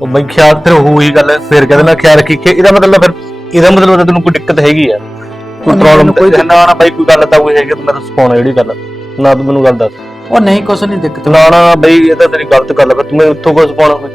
ਉਹ ਬਾਈ ਖਿਆਲ ਫਿਰ ਹੋਈ ਗੱਲ ਫਿਰ ਕਹਿੰਦੇ ਨਾ ਖਿਆਲ ਰੱਖੀ ਕਿ ਇਹਦਾ ਮਤਲਬ ਫਿਰ ਇਹਦਾ ਮਤਲਬ ਤਾਂ ਤੈਨੂੰ ਕੋਈ ਦਿੱਕਤ ਹੈਗੀ ਆ। ਕੋਈ ਪ੍ਰੋਬਲਮ ਕੋਈ ਨਾ ਨਾ ਬਾਈ ਕੋਈ ਗੱਲ ਤਾਂ ਕੋਈ ਹੈਗੀ ਤੂੰ ਮੈਨੂੰ ਸਪਾਉਣਾ ਜਿਹੜੀ ਗੱਲ ਨਾ ਤੂੰ ਮੈਨੂੰ ਗੱਲ ਦੱਸ। ਉਹ ਨਹੀਂ ਕੁਛ ਨਹੀਂ ਦਿੱਕਤ ਨਾ ਨਾ ਬਾਈ ਇਹ ਤਾਂ ਤੇਰੀ ਗਲਤ ਗੱਲ ਹੈ ਤੂੰ ਮੈਨੂੰ ਉੱਥੋਂ ਕੁਝ ਸਪਾਉਣਾ ਕੋਈ?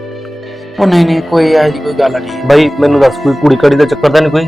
ਉਹ ਨਹੀਂ ਨਹੀਂ ਕੋਈ ਐ ਜੀ ਕੋਈ ਗੱਲ ਨਹੀਂ। ਬਾਈ ਮੈਨੂੰ ਦੱਸ ਕੋਈ ਕੁੜੀ ਕੜੀ ਦਾ ਚੱਕਰ ਤਾਂ ਨਹੀਂ ਕੋਈ?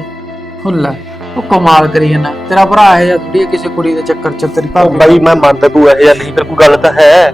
ਹੁੱਲਾ ਉਹ ਕਮਾਲ ਕਰੀ ਜਾਂਦਾ। ਤੇਰਾ ਭਰਾ ਹੈ ਜਾਂ ਥੋੜੀ ਕਿਸੇ ਕੁੜੀ ਦੇ ਚੱਕਰ ਚ ਤੇਰੀ ਭਾਬੀ ਬਾਈ ਮੈਂ ਮੰਨਦਾ ਤੂੰ ਇਹ ਜਾਂ ਨਹੀਂ ਫਿਰ ਕੋਈ ਗੱਲ ਤਾਂ ਹੈ।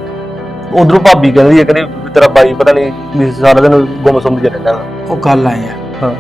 ਉਧਰੋਂ ਭਾਬੀ ਕਹਿੰਦੀ ਹੈ ਕਹਿੰਦੀ ਤੇਰਾ ਬਾਈ ਪਤਾ ਨਹੀਂ ਵੀ ਸਾਰਾ ਦਿਨ ਗੁੰਮ-ਸੁੰਮ ਜਿਹਾ ਰਹਿੰਦਾ ਵਾ। ਉਹ ਗੱਲ ਆਏ ਆ। ਹਾਂ।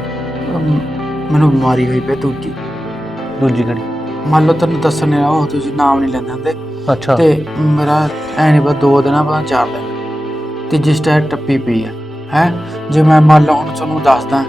ਅਮ, ਮੈਨੂੰ ਬਿਮਾਰੀ ਹੋਈ ਪਈ ਦੂਜੀ। ਦੂਜੀ ਘੜੀ ਮੰਨ ਲਓ ਤੈਨੂੰ ਦੱਸਣੇ ਉਹ ਤੁਸੀਂ ਨਾਮ ਨਹੀਂ ਲੈਂਦੇ ਹੁੰਦੇ। ਅੱਛਾ। ਤੇ ਮੇਰਾ ਐ ਨਹੀਂ ਬਸ ਦੋ ਦਿਨਾਂ ਬਾਅਦ ਚਾਰ ਦਿਨ। ਤੀਜੀ ਸਟੈਟ ਟੱਪੀ ਪਈ ਆ ਹੈ? ਜੇ ਮੈਂ ਮੰਨ ਲਓ ਹੁਣ ਤੁਹਾਨੂੰ ਦੱਸਦਾ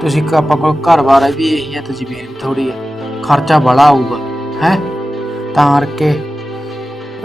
ਤੁਸੀਂ ਕ- ਆਪਾਂ ਕੋਲ ਘਰ-ਬਾਰ ਹੈ ਵੀ ਇਹੀ ਹੈ ਤੇ ਜ਼ਮੀਨ ਵੀ ਥੋੜੀ ਹੈ ਖਰਚਾ ਬੜਾ ਆਊਗਾ ਹੈ? ਤਾਂ ਕਰਕੇ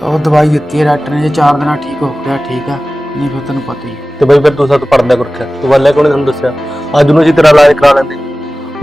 ਉਹ ਦਵਾਈ ਦਿੱਤੀ ਹੈ ਡਾਕਟਰ ਨੇ ਜੇ ਚਾਰ ਦਿਨਾਂ ਠੀਕ ਹੋ ਗਿਆ ਠੀਕ ਆ। ਨਹੀਂ ਫਿਰ ਤੈਨੂੰ ਪਤਾ ਹੀ ਹੈ ਤੇ ਬਾਈ ਫਿਰ ਤੂੰ ਸਾਥ ਕਰ ਰੱਖਿਆ ਤੂੰ ਵਾਲੇ ਕੋਨੇ ਤੁਹਾਨੂੰ ਦੱਸਿਆ? ਅੱਜ ਨੂੰ ਅਸੀਂ ਤੇਰਾ ਇਲਾਜ ਕਰਾ ਲੈਂਦੇ।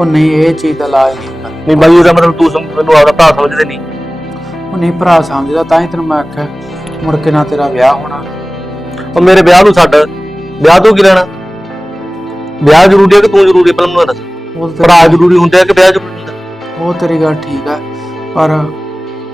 ਉਹ ਨਹੀਂ ਇਹ ਚੀਜ਼ ਦਾ ਇਲਾਜ ਨਹੀਂ ਹੁੰਦਾ। ਨਹੀਂ ਬਾਈ ਇਹਦਾ ਮਤਲਬ ਤੂੰ ਸਮ- ਮੈਨੂੰ ਆਪਦਾ ਭਰਾ ਸਮਝਦੇ ਨਹੀਂ। ਉਹ ਨਹੀਂ ਭਰਾ ਸਮਝਦਾ ਤਾਂ ਹੀ ਤੈਨੂੰ ਮੈਂ ਆਖਿਆ ਮੁੜ ਕੇ ਨਾ ਤੇਰਾ ਵਿਆਹ ਹੋਣਾ। ਉਹ ਮੇਰੇ ਵਿਆਹ ਨੂੰ ਛੱਡ। ਵਿਆਹ ਤੋਂ ਕੀ ਲੈਣਾ? ਵਿਆਹ ਜ਼ਰੂਰੀ ਹੈ ਕਿ ਤੂੰ ਜ਼ਰੂਰੀ ਹੈ? ਪਹਿਲਾਂ ਮੈਨੂੰ ਇਹ ਦੱਸ। ਉਹ ਭਰਾ ਜ਼ਰੂਰੀ ਹੁੰਦਾ ਹੈ ਕਿ ਵਿਆਹ ਜ਼ਰੂਰੀ ਹੁੰਦਾ ਉਹ ਤੇਰੀ ਗੱਲ ਠੀਕ ਆ ਪਰ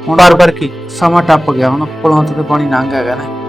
ਹੁਣ ਪਰ ਪਰ ਕੀ? ਸਮਾਂ ਟੱਪ ਗਿਆ ਹੁਣ ਪੁਲਾਂ ਤੋਂ ਤੇ ਪਾਣੀ ਲੰਘ ਹੈਗਾ ਨਾ।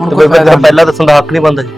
ਹੁਣ ਕੋਈ ਫਾਇਦਾ ਨਹੀਂ। ਪਹਿਲਾਂ ਦੱਸਣ ਦਾ ਹੱਕ ਨਹੀਂ ਬਣਦਾ ਜੀ।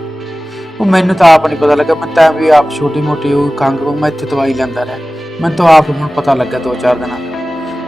ਉਹ ਮੈਨੂੰ ਤਾਂ ਆਪ ਨਹੀਂ ਪਤਾ ਲੱਗਾ ਮੈਂ ਤਾਂ ਵੀ ਆਪ ਛੋਟੀ ਮੋਟੀ ਉਹ ਖੰਗ ਨੂੰ ਮੈਂ ਇੱਥੇ ਦਵਾਈ ਲੈਂਦਾ ਰਿਹਾ। ਮੈਨੂੰ ਤਾਂ ਆਪ ਹੁਣ ਪਤਾ ਲੱਗਾ ਦੋ ਚਾਰ ਦਿਨਾਂ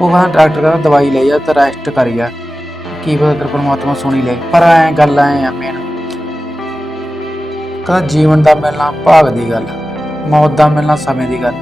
ਉਹ ਕਹਿੰਦਾ ਡਾਕਟਰ ਕਹਿੰਦਾ ਦਵਾਈ ਲਈ ਆ ਤੇ ਰੈਸਟ ਕਰੀ ਆ ਕੀ ਪਤਾ ਤੇਰੇ ਪਰਮਾਤਮਾ ਸੁਣੀ ਲੈ ਪਰ ਐ ਗੱਲ ਐ ਆ ਮੇਨ ਕਹਿੰਦਾ ਜੀਵਨ ਦਾ ਮਿਲਣਾ ਭਾਗ ਦੀ ਗੱਲ ਮੌਤ ਦਾ ਮਿਲਣਾ ਸਮੇਂ ਦੀ ਗੱਲ।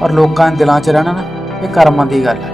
ਪਰ ਲੋਕਾਂ ਦੇ ਦਿਲਾਂ 'ਚ ਰਹਿਣਾ ਨਾ ਇਹ ਕਰਮਾਂ ਦੀ ਗੱਲ ਹੈ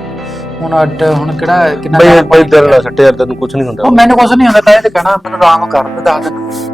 ਹੁਣ ਅੱਡ ਹੁਣ ਕਿਹੜਾ ਕਿੰਨਾ ਬਾਈ ਬਾਈ ਦਿਲ। ਨਾ ਛੱਟੇ ਯਾਰ ਤੈਨੂੰ ਕੁਝ ਨਹੀਂ ਹੁੰਦਾ। ਉਹ ਮੈਨੂੰ ਕੁਛ ਨਹੀਂ ਹੁੰਦਾ ਤਾਂ ਇਹ ਤੇ ਕਹਿਣਾ ਮੈਨੂੰ ਆਰਾਮ ਕਰ ਦੇ ਦੱਸ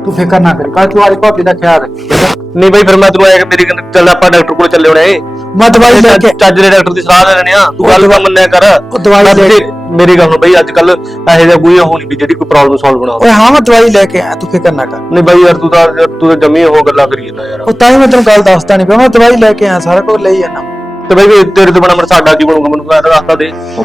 ਤੂੰ ਫਿਕਰ ਨਾ ਕਰੀ ਕੱਲ ਤੂੰ ਆਲੀ ਭਾਬੀ ਦਾ ਖਿਆਲ ਰੱਖੀ? ਨਹੀਂ ਬਾਈ ਫਿਰ ਮੈਂ ਤੈਨੂੰ ਆਇਆ ਕਿ ਮੇਰੀ ਚੱਲ ਆਪਾਂ ਡਾਕਟਰ ਕੋਲ ਚੱਲੇ ਹੋਣੇ। ਮੈਂ ਦਵਾਈ ਲੈ ਕੇ ਚੱਜ ਦੇ ਡਾਕਟਰ ਦੀ ਸਲਾਹ ਲੈ ਲੈਣੇ ਆ। ਤੂੰ ਗੱਲ ਤਾਂ ਮੰਨਿਆ ਕਰ। ਉਹ ਦਵਾਈ ਲੈ ਤੇ- ਮੇਰੀ ਗੱਲ ਨੂੰ ਬਈ ਅੱਜ ਕੱਲ ਇਹੋ ਜਿਹਾ ਕੋਈ ਉਹ ਨਹੀਂ ਵੀ ਜਿਹੜੀ ਕੋਈ ਪ੍ਰੋਬਲਮ ਸੋਲਵ ਬਣਾ ਓਏ ਹਾਂ ਮੈਂ ਦਵਾਈ ਲੈ ਕੇ ਆਇਆ ਤੂੰ ਫਿਕਰ ਨਾ ਕਰ। ਨਹੀਂ ਬਾਈ ਯਾਰ ਤੂੰ ਤਾਂ ਤੂੰ ਤਾਂ ਜੰਮੀ ਉਹ ਗੱਲਾਂ ਕਰੀ ਜਾਂਦਾ ਯਾਰ। ਉਹ ਤਾਂ ਹੀ ਮੈਂ ਤੈਨੂੰ ਗੱਲ ਦੱਸਦਾ ਨਹੀਂ ਪਿਆ ਮੈਂ ਦਵਾਈ ਲੈ ਕੇ ਆਇਆ ਸਾਰਾ ਕੁਝ ਲਈ ਜਾਣਾ ਤੇ ਬਾਈ ਵੀ ਤੇਰੇ ਤੋਂ ਬਣਾ ਮਰ ਸਾਡਾ ਕੀ ਬਣੂਗਾ? ਮੈਨੂੰ ਤਾਂ ਰਸਤਾ ਦੇ। ਉਹ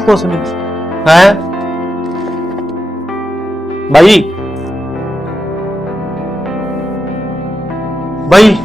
ਕੁਛ ਨਹੀਂ। ਹੈ? ਬਾਈ। ਬਾਈ।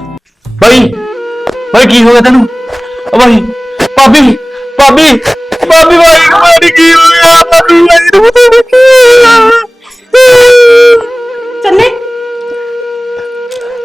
ਬਾਈ। ਬਾਈ ਕੀ ਹੋ ਗਿਆ ਤੈਨੂੰ? ਓ ਬਾਈ ਭਾਬੀ ਭਾਬੀ ਭਾਬੀ ਬਾਈ ਮਾਰੀ ਕੀ ਹੋ ਗਿਆ। ਭਾਬੀ ਬਾਈ ਨੂੰ ਪਤਾ ਨਹੀਂ ਕੀ ਚੰਨੇ।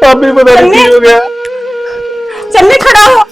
ਭਾਬੀ ਪਤਾ ਨਹੀਂ ਕੀ ਹੋ ਗਿਆ। ਚੰਨੇ ਖੜਾ ਹੋ।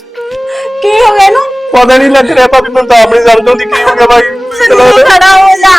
ਕੀ ਹੋ ਗਿਆ ਇਹਨੂੰ? ਪਤਾ ਨਹੀਂ ਲੱਗ ਰਿਹਾ ਭਾਬੀ ਮੈਨੂੰ ਤਾਂ ਆਪਣੀ ਸਮਝ ਆਉਂਦੀ ਕੀ ਹੋ ਗਿਆ ਬਾਈ ਚੰਨੇ ਖੜਾ ਹੋ ਜਾ।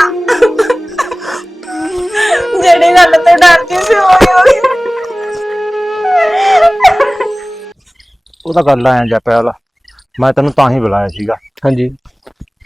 ਜਿਹੜੀ ਗੱਲ ਤੋਂ ਡਰਦੀ ਸੀ ਹੋਈ ਹੋਈ ਉਹ ਤਾਂ ਗੱਲ ਆਇਆ ਜਾ ਪਹਿਲ ਮੈਂ ਤੈਨੂੰ ਤਾਂ ਹੀ ਬੁਲਾਇਆ ਸੀਗਾ। ਹਾਂਜੀ।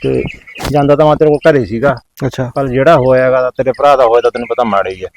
ਤੇ ਜਾਂਦਾ ਤਾਂ ਮੈਂ ਤੇਰੇ ਕੋਲ ਘਰੇ ਸੀਗਾ। ਅੱਛਾ। ਪਰ ਜਿਹੜਾ ਹੋਇਆਗਾ ਤੇਰੇ ਭਰਾ ਦਾ ਹੋਇਆ ਤਾਂ ਤੈਨੂੰ ਪਤਾ ਮਾੜਾ ਹੀ ਹੈ।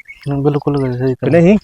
ਬਿਲਕੁਲ ਸਹੀ ਕਿ ਨਹੀਂ?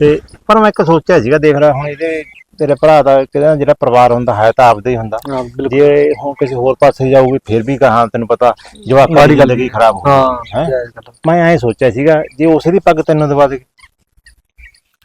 ਤੇ ਪਰ ਮੈਂ ਇੱਕ ਸੋਚਿਆ ਸੀਗਾ ਦੇਖ ਲੈ ਹੁਣ ਇਹਦੇ ਤੇਰੇ ਭਰਾ ਦਾ ਕਿਹਦਾ ਜਿਹੜਾ ਪਰਿਵਾਰ ਹੁੰਦਾ ਹੈ ਤਾਂ ਆਪਦਾ ਹੀ ਹੁੰਦਾ। ਹਾਂ ਬਿਲਕੁਲ। ਜੇ ਹੁਣ ਕਿਸੇ ਹੋਰ ਪਾਸੇ ਜਾਊਗੀ ਫਿਰ ਵੀ ਕਹਾਂ ਤੈਨੂੰ ਪਤਾ ਜਵਾਕਾਂ ਦੀ ਜ਼ਿੰਦਗੀ ਖਰਾਬ ਹੋ ਹਾਂ ਹੈਂ? ਜਾਇਜ਼ ਗੱਲ। ਮੈਂ ਐਂ ਸੋਚਿਆ ਸੀਗਾ ਜੇ ਉਸੇ ਦੀ ਪੱਗ ਤੈਨੂੰ ਦਵਾ ਦੇ ਹੈ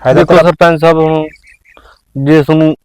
ਤਾਂ ਦੇਖੋ ਸਰਪੰਚ ਸਾਹਿਬ ਹੁਣ ਜੇ ਤੁਹਾਨੂੰ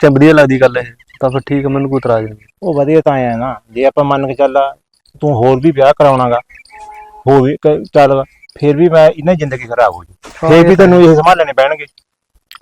ਚੰਬੜੀ ਲੱਗਦੀ ਗੱਲ ਇਹ ਤਾਂ ਫਿਰ ਠੀਕ ਹੈ ਮੈਨੂੰ ਕੋਈ ਇਤਰਾਜ਼ ਨਹੀਂ। ਉਹ ਵਧੀਆ ਤਾਂ ਆਇਆ ਨਾ ਜੇ ਆਪਾਂ ਮੰਨ ਕੇ ਚੱਲ ਤੂੰ ਹੋਰ ਵੀ ਵਿਆਹ ਕਰਾਉਣਾਗਾ ਹੋ ਵੀ ਕ- ਚੱਲ ਫਿਰ ਵੀ ਮੈਂ ਇਹਨਾਂ ਦੀ ਜ਼ਿੰਦਗੀ ਖਰਾਬ ਹੋ ਜੂ। ਫਿਰ ਵੀ ਤੈਨੂੰ ਇਹ ਸੰਭਾਲਣੇ ਪੈਣਗੇ।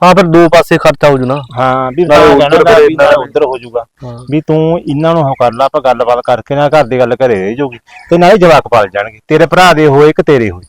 ਹਾਂ ਫਿਰ ਦੋ ਪਾਸੇ ਖਰਚਾ ਹੋ ਜੂ ਨਾ ਹਾਂ ਵੀ ਨਾਲੇ ਨਾਲੇ ਉੱਧਰ ਉੱਧਰ ਕਰੇ, ਨਾਲੇ ਉੱਧਰ ਹੋ ਜਾਊਗਾ ਹਾਂ। ਵੀ ਤੂੰ ਇਹਨਾਂ ਨੂੰ ਉਹ ਕਰ ਲਾ ਆਪਾਂ ਗੱਲਬਾਤ ਕਰਕੇ ਨਾ ਘਰ ਦੀ ਗੱਲ ਘਰੇ ਰਹਿ ਜਾਊਗੀ ਤੇ ਨਾਲੇ ਜਵਾਕ ਪਾਲ ਜਾਣਗੇ। ਤੇਰੇ ਭਰਾ ਦੇ ਹੋਏ ਕਿ ਤੇਰੇ ਹੋਏ।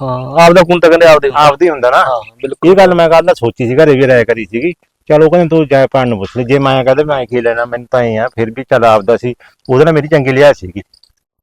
ਹਾਂ ਆਪਦਾ ਕੁੰਨ ਤਾਂ ਕਹਿੰਦੇ ਆਪਦੇ। ਆਪਦੀ ਹੁੰਦਾ ਨਾ। ਹਾਂ ਬਿਲਕੁਲ। ਇਹ ਗੱਲ ਮੈਂ ਕੱਲ ਦਾ ਸੋਚੀ ਸੀ ਘਰੇ ਵੀ ਰਾਇ ਕਰੀ ਸੀਗੀ। ਚਲ ਕਹਿੰਦੇ ਤੂੰ ਜਾਇ ਪਾਣ ਨੂੰ ਪੁੱਛ ਲੈ। ਜੇ ਮੈਂ ਕਹਦੇ ਮੈਂ ਕੀ ਲੈਣਾ ਮੈਨੂੰ ਤਾਂ ਇਹ ਆ ਫਿਰ ਵੀ ਚੱਲ ਆਪਦਾ ਸੀ। ਉਹਦੇ ਨਾਲ ਮੇਰੀ ਚੰਗੀ ਲਿਆ ਸੀਗੀ।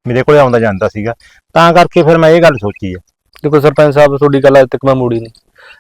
ਮੇਰੇ ਕੋਲੇ ਆਉਂਦਾ ਜਾਂਦਾ ਸੀਗਾ। ਤਾਂ ਕਰਕੇ ਫਿਰ ਮੈਂ ਇਹ ਗੱਲ ਸੋਚੀ ਆ। ਦੇਖੋ ਸਰਪੰਚ ਸਾਹਿਬ ਤੁਹਾਡੀ ਗੱਲ ਅੱਜ ਤੱਕ ਮੈਂ ਮੋੜੀ ਨਹੀਂ।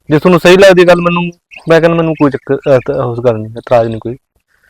ਜੇ ਤੁਹਾਨੂੰ ਸਹੀ ਲੱਗਦੀ ਗੱਲ ਮੈਨੂੰ ਮੈਂ ਕਹਿੰਦਾ ਮੈਨੂੰ ਕੋਈ ਚੱਕਰ ਉਸ ਗੱਲ ਨਹੀਂ ਇਤਰਾਜ਼ ਨਹੀਂ ਕੋਈ।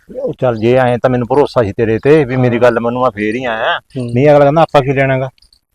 ਉਹ ਚੱਲ ਜੇ ਆਏ ਤਾਂ ਮੈਨੂੰ ਭਰੋਸਾ ਸੀ ਤੇਰੇ ਤੇ ਵੀ ਮੇਰੀ ਗੱਲ ਮੰਨੂ ਮੈਂ ਫੇਰ ਹੀ ਆਇਆ। ਹੂੰ। ਨਹੀਂ ਅਗਲਾ ਕਹਿੰਦਾ ਆਪਾਂ ਕੀ ਲੈਣਾਗਾ?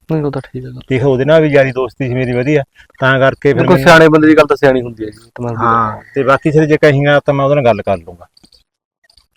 ਨਹੀਂ ਉਹ ਤਾਂ ਠੀਕ ਹੈ। ਤੇ ਉਹਦੇ ਨਾਲ ਵੀ ਯਾਰੀ ਦੋਸਤੀ ਸੀ ਮੇਰੀ ਵਧੀਆ ਤਾਂ ਕਰਕੇ ਫਿਰ ਮੈਨੂੰ- ਸਿਆਣੇ ਬੰਦੇ ਦੀ ਗੱਲ ਤਾਂ ਸਿਆਣੀ ਹੁੰਦੀ ਹੈ ਜੀ ਤੁਹਾਨੂੰ ਹਾਂ ਤੇ ਬਾਕੀ ਸਿਰ ਜੇ ਕਹੀਂਗਾ ਤਾਂ ਮੈਂ ਉਹਦੇ ਨਾਲ ਗੱਲ ਕਰ ਲੂੰਗਾ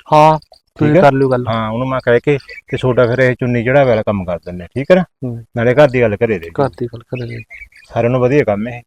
ਹਾਂ ਠੀਕ ਤੁਸੀਂ ਹੈ? ਕਰ ਲਿਓ ਗੱਲ। ਹਾਂ ਉਹਨੂੰ ਮੈਂ ਕਹਿ ਕੇ ਤੇ ਛੋਟਾ ਫਿਰ ਇਹ ਚੁੰਨੀ ਜਿਹੜਾ ਵਾਲਾ ਕੰਮ ਕਰ ਦਿੰਦੇ ਠੀਕ ਹੈ ਨਾ? ਹੂੰ। ਨਾਲੇ ਘਰ ਦੀ ਗੱਲ ਕਰੇ ਦੇ ਘਰ ਦੀ ਗੱਲ ਕਰਾਂਗੇ ਸਾਰਿਆਂ ਨੂੰ ਵਧੀਆ ਕੰਮ ਇਹ।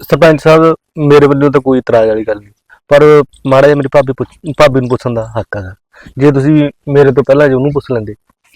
ਸਰਪੰਚ ਸਾਹਿਬ ਮੇਰੇ ਵੱਲੋਂ ਤਾਂ ਕੋਈ ਇਤਰਾਜ਼ ਵਾਲੀ ਗੱਲ ਨਹੀਂ। ਪਰ ਮਾੜਾ ਜਿਹਾ ਮੇਰੀ ਭਾਬੀ ਪੁੱਛ- ਭਾਬੀ ਨੂੰ ਪੁੱਛਣ ਦਾ ਹੱਕ ਹੈਗਾ। ਜੇ ਤੁਸੀਂ ਮੇਰੇ ਤੋਂ ਪਹਿਲਾਂ ਜੇ ਉਹਨੂੰ ਪੁੱਛ ਲੈਂਦੇ।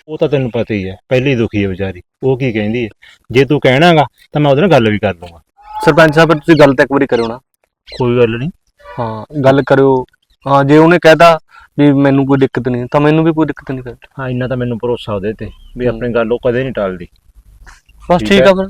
ਉਹ ਤਾਂ ਤੈਨੂੰ ਪਤਾ ਹੀ ਹੈ ਪਹਿਲੀ ਦੁਖੀ ਹੈ ਵਿਚਾਰੀ। ਉਹ ਕੀ ਕਹਿੰਦੀ ਹੈ? ਜੇ ਤੂੰ ਕਹਿਣਾਗਾ ਤਾਂ ਮੈਂ ਉਹਦੇ ਨਾਲ ਗੱਲ ਵੀ ਕਰ ਲੂੰਗਾ ਸਰਪੰਚ ਸਾਹਿਬ ਫਿਰ ਤੁਸੀਂ ਗੱਲ ਤਾਂ ਇੱਕ ਵਾਰੀ ਕਰਿਓ ਨਾ। ਕੋਈ ਗੱਲ ਨਹੀਂ। ਹਾਂ ਗੱਲ ਕਰਿਓ। ਹਾਂ ਜੇ ਉਹਨੇ ਕਹਿਤਾ ਵੀ ਮੈਨੂੰ ਕੋਈ ਦਿੱਕਤ ਨਹੀਂ ਤਾਂ ਮੈਨੂੰ ਵੀ ਕੋਈ ਦਿੱਕਤ ਨਹੀਂ ਕਰ ਹਾਂ ਇੰਨਾ ਤਾਂ ਮੈਨੂੰ ਭਰੋਸਾ ਉਹਦੇ ਤੇ ਵੀ। ਆਪਣੀ ਗੱਲ ਉਹ ਕਦੇ ਨਹੀਂ ਟਾਲਦੀ। ਬਸ ਠੀਕ ਠੀਕ ਹੈ। ਆ ਫਿਰ।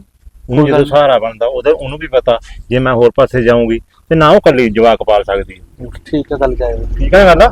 ਉਹਨੂੰ ਜਦੋਂ ਸਹਾਰਾ ਬਣਦਾ ਉਹਦੇ ਉਹਨੂੰ ਵੀ ਪਤਾ ਜੇ ਮੈਂ ਹੋਰ ਪਾਸੇ ਜਾਊਂਗੀ ਤੇ ਨਾ ਉਹ ਕੱਲੀ ਜਵਾਕ ਪਾਲ ਸਕਦੀ। ਠੀਕ ਹੈ ਗੱਲ ਜਾਏ ਠੀਕ ਹੈ ਗੱਲ?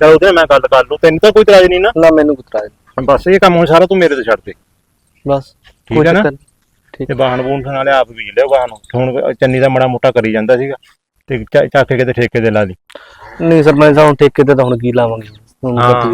ਚਲ ਉਹਦੇ ਨਾਲ ਮੈਂ ਗੱਲ ਕਰ ਲੂ ਤੈਨੂੰ ਤਾਂ ਕੋਈ ਇਤਰਾਜ਼ ਨਹੀਂ ਨਾ। ਨਾ ਮੈਨੂੰ ਕੋਈ ਇਤਰਾਜ਼। ਬਸ ਇਹ ਕੰਮ ਹੁਣ ਸਾਰਾ ਤੂੰ ਮੇਰੇ ਤੇ ਛੱਡ ਦੇ। ਬਸ ਠੀਕ ਹੈ ਨਾ? ਠੀਕ ਤੇ ਵਾਹਨ ਬੂਨ ਨਾਲੇ ਆਪ ਬੀਜ ਲਿਓ ਵਾਹਨ ਹੁਣ ਚੰਨੀ ਦਾ ਮੜਾ ਮੋਟਾ ਕਰੀ ਜਾਂਦਾ ਸੀਗਾ। ਤੇ ਚੱਕ ਕੇ ਕਿਤੇ ਠੇਕੇ ਤੇ ਲਾ ਲਈ। ਨਹੀਂ ਸਰਪੰਚ ਸਾਹਿਬ ਹੁਣ ਠੇਕੇ ਤੇ ਤਾਂ ਹੁਣ ਕੀ ਲਾਵਾਂਗੇ?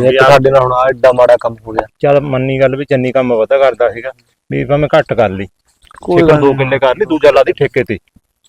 ਵੀ ਸਾਡੇ ਨਾਲ ਹੁਣ ਐਡਾ ਮਾੜਾ ਕੰਮ ਹੋ ਗਿਆ। ਚੱਲ ਮੰਨੀ ਗੱਲ ਵੀ ਚੰਨੀ ਕੰਮ ਵਧਾ ਕਰਦਾ ਸੀਗਾ। ਵੀ ਭਾਵੇਂ ਘੱਟ ਕਰ ਲਈ। ਕੋਈ ਠੇਕਾ ਗੱਲ ਦੋ ਕਿੱਲੇ ਕਰ ਲਈ ਦੂਜਾ ਲਾ ਦੀ ਠੇਕੇ ਤੇ।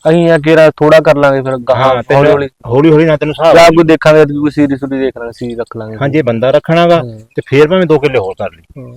ਅਸੀਂ ਆ ਕਿਹੜਾ ਥੋੜਾ ਕਰ ਲਾਂਗੇ ਫਿਰ ਗਾਹਾਂ ਤੇ ਹੌਲੀ ਹੌਲੀ। ਹੌਲੀ ਹੌਲੀ ਨਾ ਤੈਨੂੰ ਹਿਸਾਬ ਜਾਂ ਕੋਈ ਦੇਖਾਂਗੇ ਕੋਈ ਸੀਰੀਅਸ ਸੁਰੀ ਦੇਖ ਲਾਂਗੇ ਸੀ ਰੱਖ ਲਾਂਗੇ। ਹਾਂ ਜੇ ਬੰਦਾ ਰੱਖਣਾਗਾ। ਤੇ ਫੇਰ ਭਾਵੇਂ ਦੋ ਕਿੱਲੇ ਹੋਰ ਕਰ ਲਈ।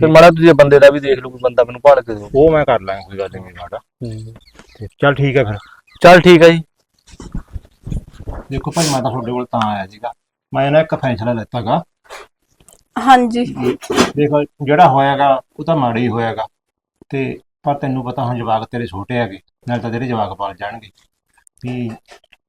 ਫਿਰ ਮਾੜਾ ਤੁਸੀਂ ਬੰਦੇ ਦਾ ਵੀ ਦੇਖ ਲਓ ਕੋਈ ਬੰਦਾ ਮੈਨੂੰ ਭਾਲ ਕੇ ਦਿਓ। ਉਹ ਮੈਂ ਕਰ ਲਾਂਗਾ ਕੋਈ ਗੱਲ ਨਹੀਂ ਮਾੜਾ। ਚੱਲ ਠੀਕ ਹੈ ਫਿਰ। ਚੱਲ ਠੀਕ ਹੈ ਜੀ। ਦੇਖੋ ਭਾਈ ਮੈਂ ਤਾਂ ਤੁਹਾਡੇ ਕੋਲ ਤਾਂ ਆਇਆ ਸੀਗਾ। ਮੈਂ ਨਾ ਇੱਕ ਫੈਸਲਾ ਲੈਤਾਗਾ। ਹਾਂਜੀ। ਦੇਖੋ ਜਿਹੜਾ ਹੋਇਆਗਾ ਉਹ ਤਾਂ ਮਾੜਾ ਹੀ ਹੋਇਆਗਾ। ਤੇ ਪਰ ਤੈਨੂੰ ਪਤਾ ਹੁਣ ਜਵਾਕ ਤੇਰੇ ਛੋਟੇ ਹੈਗੇ, ਨਾਲ ਤਾਂ ਤੇਰੇ ਜਵਾਕ ਪਾਲ ਜਾਣਗੇ। ਵੀ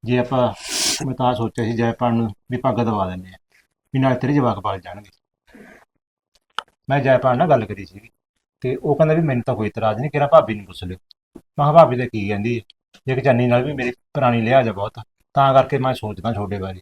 ਜੇ ਆਪਾਂ, ਮੈਂ ਤਾਂ ਸੋਚਿਆ ਸੀ ਜੈਪਾਲ ਨੂੰ ਵੀ ਪੱਗ ਦਵਾ ਦਿੰਦੇ ਆ ਵੀ ਨਾਲ ਤੇਰੇ ਜਵਾਕ ਪਾਲ ਜਾਣਗੇ। ਮੈਂ ਜੈਪਾਲ ਨਾਲ ਗੱਲ ਕਰੀ ਸੀ ਤੇ ਉਹ ਕਹਿੰਦਾ ਵੀ ਮੈਨੂੰ ਤਾਂ ਕੋਈ ਇਤਰਾਜ਼ ਨਹੀਂ ਕਿਰਾ ਭਾਬੀ ਨੂੰ ਪੁੱਛ ਲਿਓ। ਮੈਂ ਕਿਹਾ, ਭਾਬੀ ਤਾਂ ਕੀ ਕਹਿੰਦੀ ਹੈ ਇੱਕ ਚੰਨੀ ਨਾਲ ਵੀ ਮੇਰੀ ਪੁਰਾਣੀ ਲਿਹਾਜ਼ ਆ ਬਹੁਤ, ਤਾਂ ਕਰਕੇ ਮੈਂ ਸੋਚਦਾ ਛੋਟੇ ਬਾਰੇ।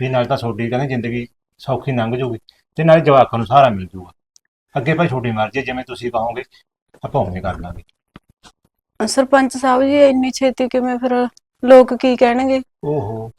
ਵੀ ਨਾਲ ਤਾਂ ਛੋਟੀ ਕਹਿੰਦੇ ਜ਼ਿੰਦਗੀ ਸੌਖੀ ਲੰਘ ਜੂਗੀ ਤੇ ਨਾਲ ਜਵਾਕਾਂ ਨੂੰ ਸਹਾਰਾ ਮਿਲ ਜੂਗਾ ਅੱਗੇ ਭਾਈ ਛੋਟੀ ਮਰਜ਼ੀ ਜਿਵੇਂ ਤੁਸੀਂ ਕਹੋਗੇ ਆਪਾਂ ਉਵੇਂ ਕਰ ਲਾਂਗੇ। ਸਰਪੰਚ ਸਾਹਿਬ ਜੀ ਇੰਨੀ ਛੇਤੀ ਕਿਵੇਂ ਫਿਰ ਲੋਕ ਕੀ ਕਹਿਣਗੇ? ਓਹੋ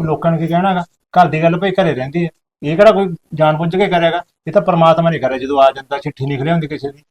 ਉਹ ਲੋਕਾਂ ਨੇ ਕੀ ਕਹਿਣਾਗਾ ਘਰ ਦੀ ਗੱਲ ਭਾਈ ਘਰੇ ਰਹਿੰਦੀ ਹੈ। ਇਹ ਕਿਹੜਾ ਕੋਈ ਜਾਣ ਬੁੱਝ ਕੇ ਕਰੇਗਾ ਇਹ ਤਾਂ ਪ੍ਰਮਾਤਮਾ ਨੇ ਕਰਿਆ ਜਦੋਂ ਆ ਜਾਂਦਾ ਚਿੱਠੀ ਨਿਕਲੇ ਹੁੰਦੀ ਕਿਸੇ ਦੀ।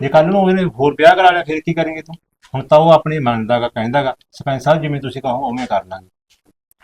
ਜੇ ਕੱਲ ਨੂੰ ਉਹਨੇ ਹੋਰ ਵਿਆਹ ਕਰਾ ਲਿਆ ਫਿਰ ਕੀ ਕरेंगे ਤੂੰ? ਹੁਣ ਤਾਂ ਉਹ ਆਪਣੀ ਮੰਨਦਾਗਾ ਕਹਿੰਦਾਗਾ ਸਰਪੰਚ ਸਾਹਿਬ ਜਿਵੇਂ ਤੁਸੀਂ ਕਹੋ ਉਵੇਂ ਕਰ ਲਾਂਗੇ।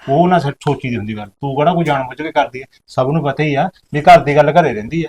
ਉਹ ਨਾ ਸੱਚ ਸੋਚੀ ਦੀ ਹੁੰਦੀ ਗੱਲ। ਤੂੰ ਕਿਹੜਾ ਕੋਈ ਜਾਣ ਬੁੱਝ ਕੇ ਕਰਦੀ ਹੈ? ਸਭ ਨੂੰ ਪਤਾ ਹੀ ਆ ਵੀ ਘਰ ਦੀ ਗੱਲ ਘਰੇ ਰਹਿੰਦੀ ਹੈ।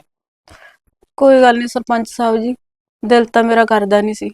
ਕੋਈ ਗੱਲ ਨਹੀਂ ਸਰਪੰਚ ਸਾਹਿਬ ਜੀ ਦਿਲ ਤਾਂ ਮੇਰਾ ਕਰਦਾ ਨਹੀਂ ਸੀ।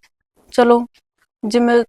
ਚਲੋ ਜਿਵੇਂ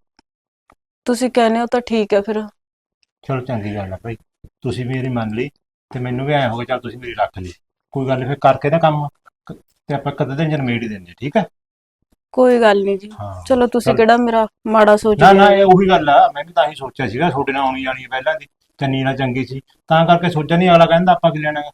ਤੁਸੀਂ ਕਹਿੰਦੇ ਹੋ ਤਾਂ ਠੀਕ ਹੈ ਫਿਰ। ਚਲੋ ਚੰਗੀ ਗੱਲ ਆ ਭਾਈ। ਤੁਸੀਂ ਮੇਰੀ ਮੰਨ ਲਈ ਤੇ ਮੈਨੂੰ ਵੀ ਐ ਹੋ ਗਿਆ ਚੱਲ ਤੁਸੀਂ ਮੇਰੀ ਰੱਖ ਲਈ। ਕੋਈ ਗੱਲ ਨੀ ਫਿਰ ਕਰਕੇ ਨਾ ਕੰਮ ਕ- ਤੇ ਆਪਾਂ ਕਦੇ ਦਿਨ ਜਨਮੇੜ ਹੀ ਦਿੰਦੇ ਠੀਕ ਹੈ? ਕੋਈ ਗੱਲ ਨਹੀਂ ਜੀ। ਹਾਂ ਚਲੋ ਤੁਸੀਂ। ਕਿਹੜਾ ਮੇਰਾ ਮਾੜਾ ਨਾ ਸੋਚਦੇ ਨਾ ਹੋ ਇਹ ਉਹੀ ਗੱਲ ਆ ਮੈਂ ਵੀ ਤਾਂ ਹੀ ਸੋਚਿਆ ਸੀਗਾ ਤੁਹਾਡੇ ਨਾਲ ਆਉਣੀ ਜਾਣੀ ਪਹਿਲਾਂ ਦੀ ਚੰਨੀ ਨਾਲ ਚੰਗੀ ਸੀ। ਤਾਂ ਕਰਕੇ ਸੋਚਿਆ ਨਹੀਂ ਅਗਲਾ ਕਹਿੰਦਾ ਆਪਾਂ ਕੀ ਲੈਣਾ ਗਾ।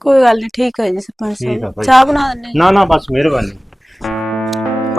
ਕੋਈ ਗੱਲ ਨਹੀਂ ਠੀਕ ਹੈ ਜੀ ਸਰਪੰਚ ਠੀਕ ਆ ਸਾਹਿਬ। ਭਾਈ। ਚਾਹ ਬਣਾ ਦਿੰਦੇ ਨਾ ਨਾ ਬਸ ਮਿਹਰਬਾਨੀ।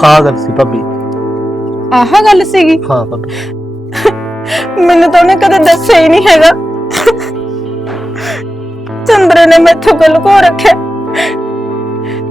ਆਹ ਗੱਲ ਸੀ ਭਾਬੀ। ਆਹ ਗੱਲ ਸੀਗੀ? ਹਾਂ ਭਾਬੀ। ਮੈਨੂੰ ਤਾਂ ਉਹਨੇ ਕਦੇ ਦੱਸਿਆ ਹੀ ਨਹੀਂ ਹੈਗਾ। ਚੰਦਰੇ ਨੇ ਮੈਥੋਂ ਗੱਲ ਕੋ ਰੱਖਿਆ।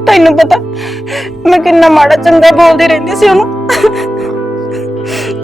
ਤੈਨੂੰ ਪਤਾ ਮੈਂ ਕਿੰਨਾ ਮਾੜਾ ਚੰਗਾ ਬੋਲਦੀ ਰਹਿੰਦੀ ਸੀ ਉਹਨੂੰ।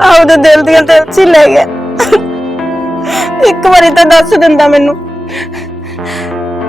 ਆਪਦੇ ਦਿਲ ਦੀਆਂ ਦਿਲ 'ਚ ਹੀ ਲੈ ਗਿਆ। ਇੱਕ ਵਾਰੀ ਤਾਂ ਦੱਸ ਦਿੰਦਾ ਮੈਨੂੰ।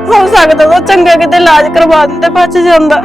ਹੋ ਸਕਦਾ ਉਹ ਚੰਗਾ ਕਿਤੇ ਇਲਾਜ ਕਰਵਾ ਦਿੰਦੇ ਬਚ ਜਾਂਦਾ।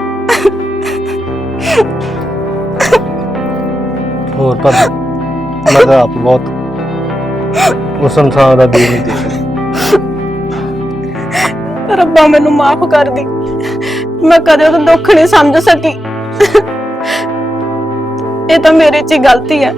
ਹੋਰ ਭਾਬੀ ਮੈਂ ਤਾਂ ਆਪ ਬਹੁਤ ਉਸ ਇਨਸਾਨ ਦਾ ਦਿਲ ਨਹੀਂ ਦੇਖ ਰੱਬਾ ਮੈਨੂੰ ਮਾਫ ਕਰ ਦੀ। ਮੈਂ ਕਦੇ ਉਹਦਾ ਦੁੱਖ ਨਹੀਂ ਸਮਝ ਸਕੀ। ਇਹ ਤਾਂ ਮੇਰੇ 'ਚ ਹੀ ਗਲਤੀ ਹੈ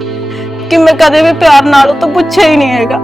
ਕਿ ਮੈਂ ਕਦੇ ਵੀ ਪਿਆਰ ਨਾਲ ਉਹ ਤੋਂ ਪੁੱਛਿਆ ਹੀ ਨਹੀਂ ਹੈਗਾ।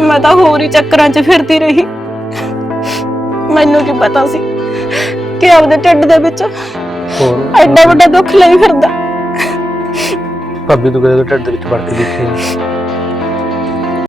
ਮੈਂ ਤਾਂ ਹੋਰ ਹੀ ਚੱਕਰਾਂ 'ਚ ਫਿਰਦੀ ਰਹੀ। ਮੈਨੂੰ ਕੀ ਪਤਾ ਸੀ ਕਿ ਆਪਦੇ ਢਿੱਡ ਦੇ ਵਿੱਚ ਹੋਰ? ਐਡਾ ਵੱਡਾ ਦੁੱਖ ਲਈ ਫਿਰਦਾ। ਭਾਬੀ ਤੂੰ ਕਦੇ ਢਿੱਡ ਦੇ ਵਿੱਚ ਵੜ ਕੇ ਦੇਖੀ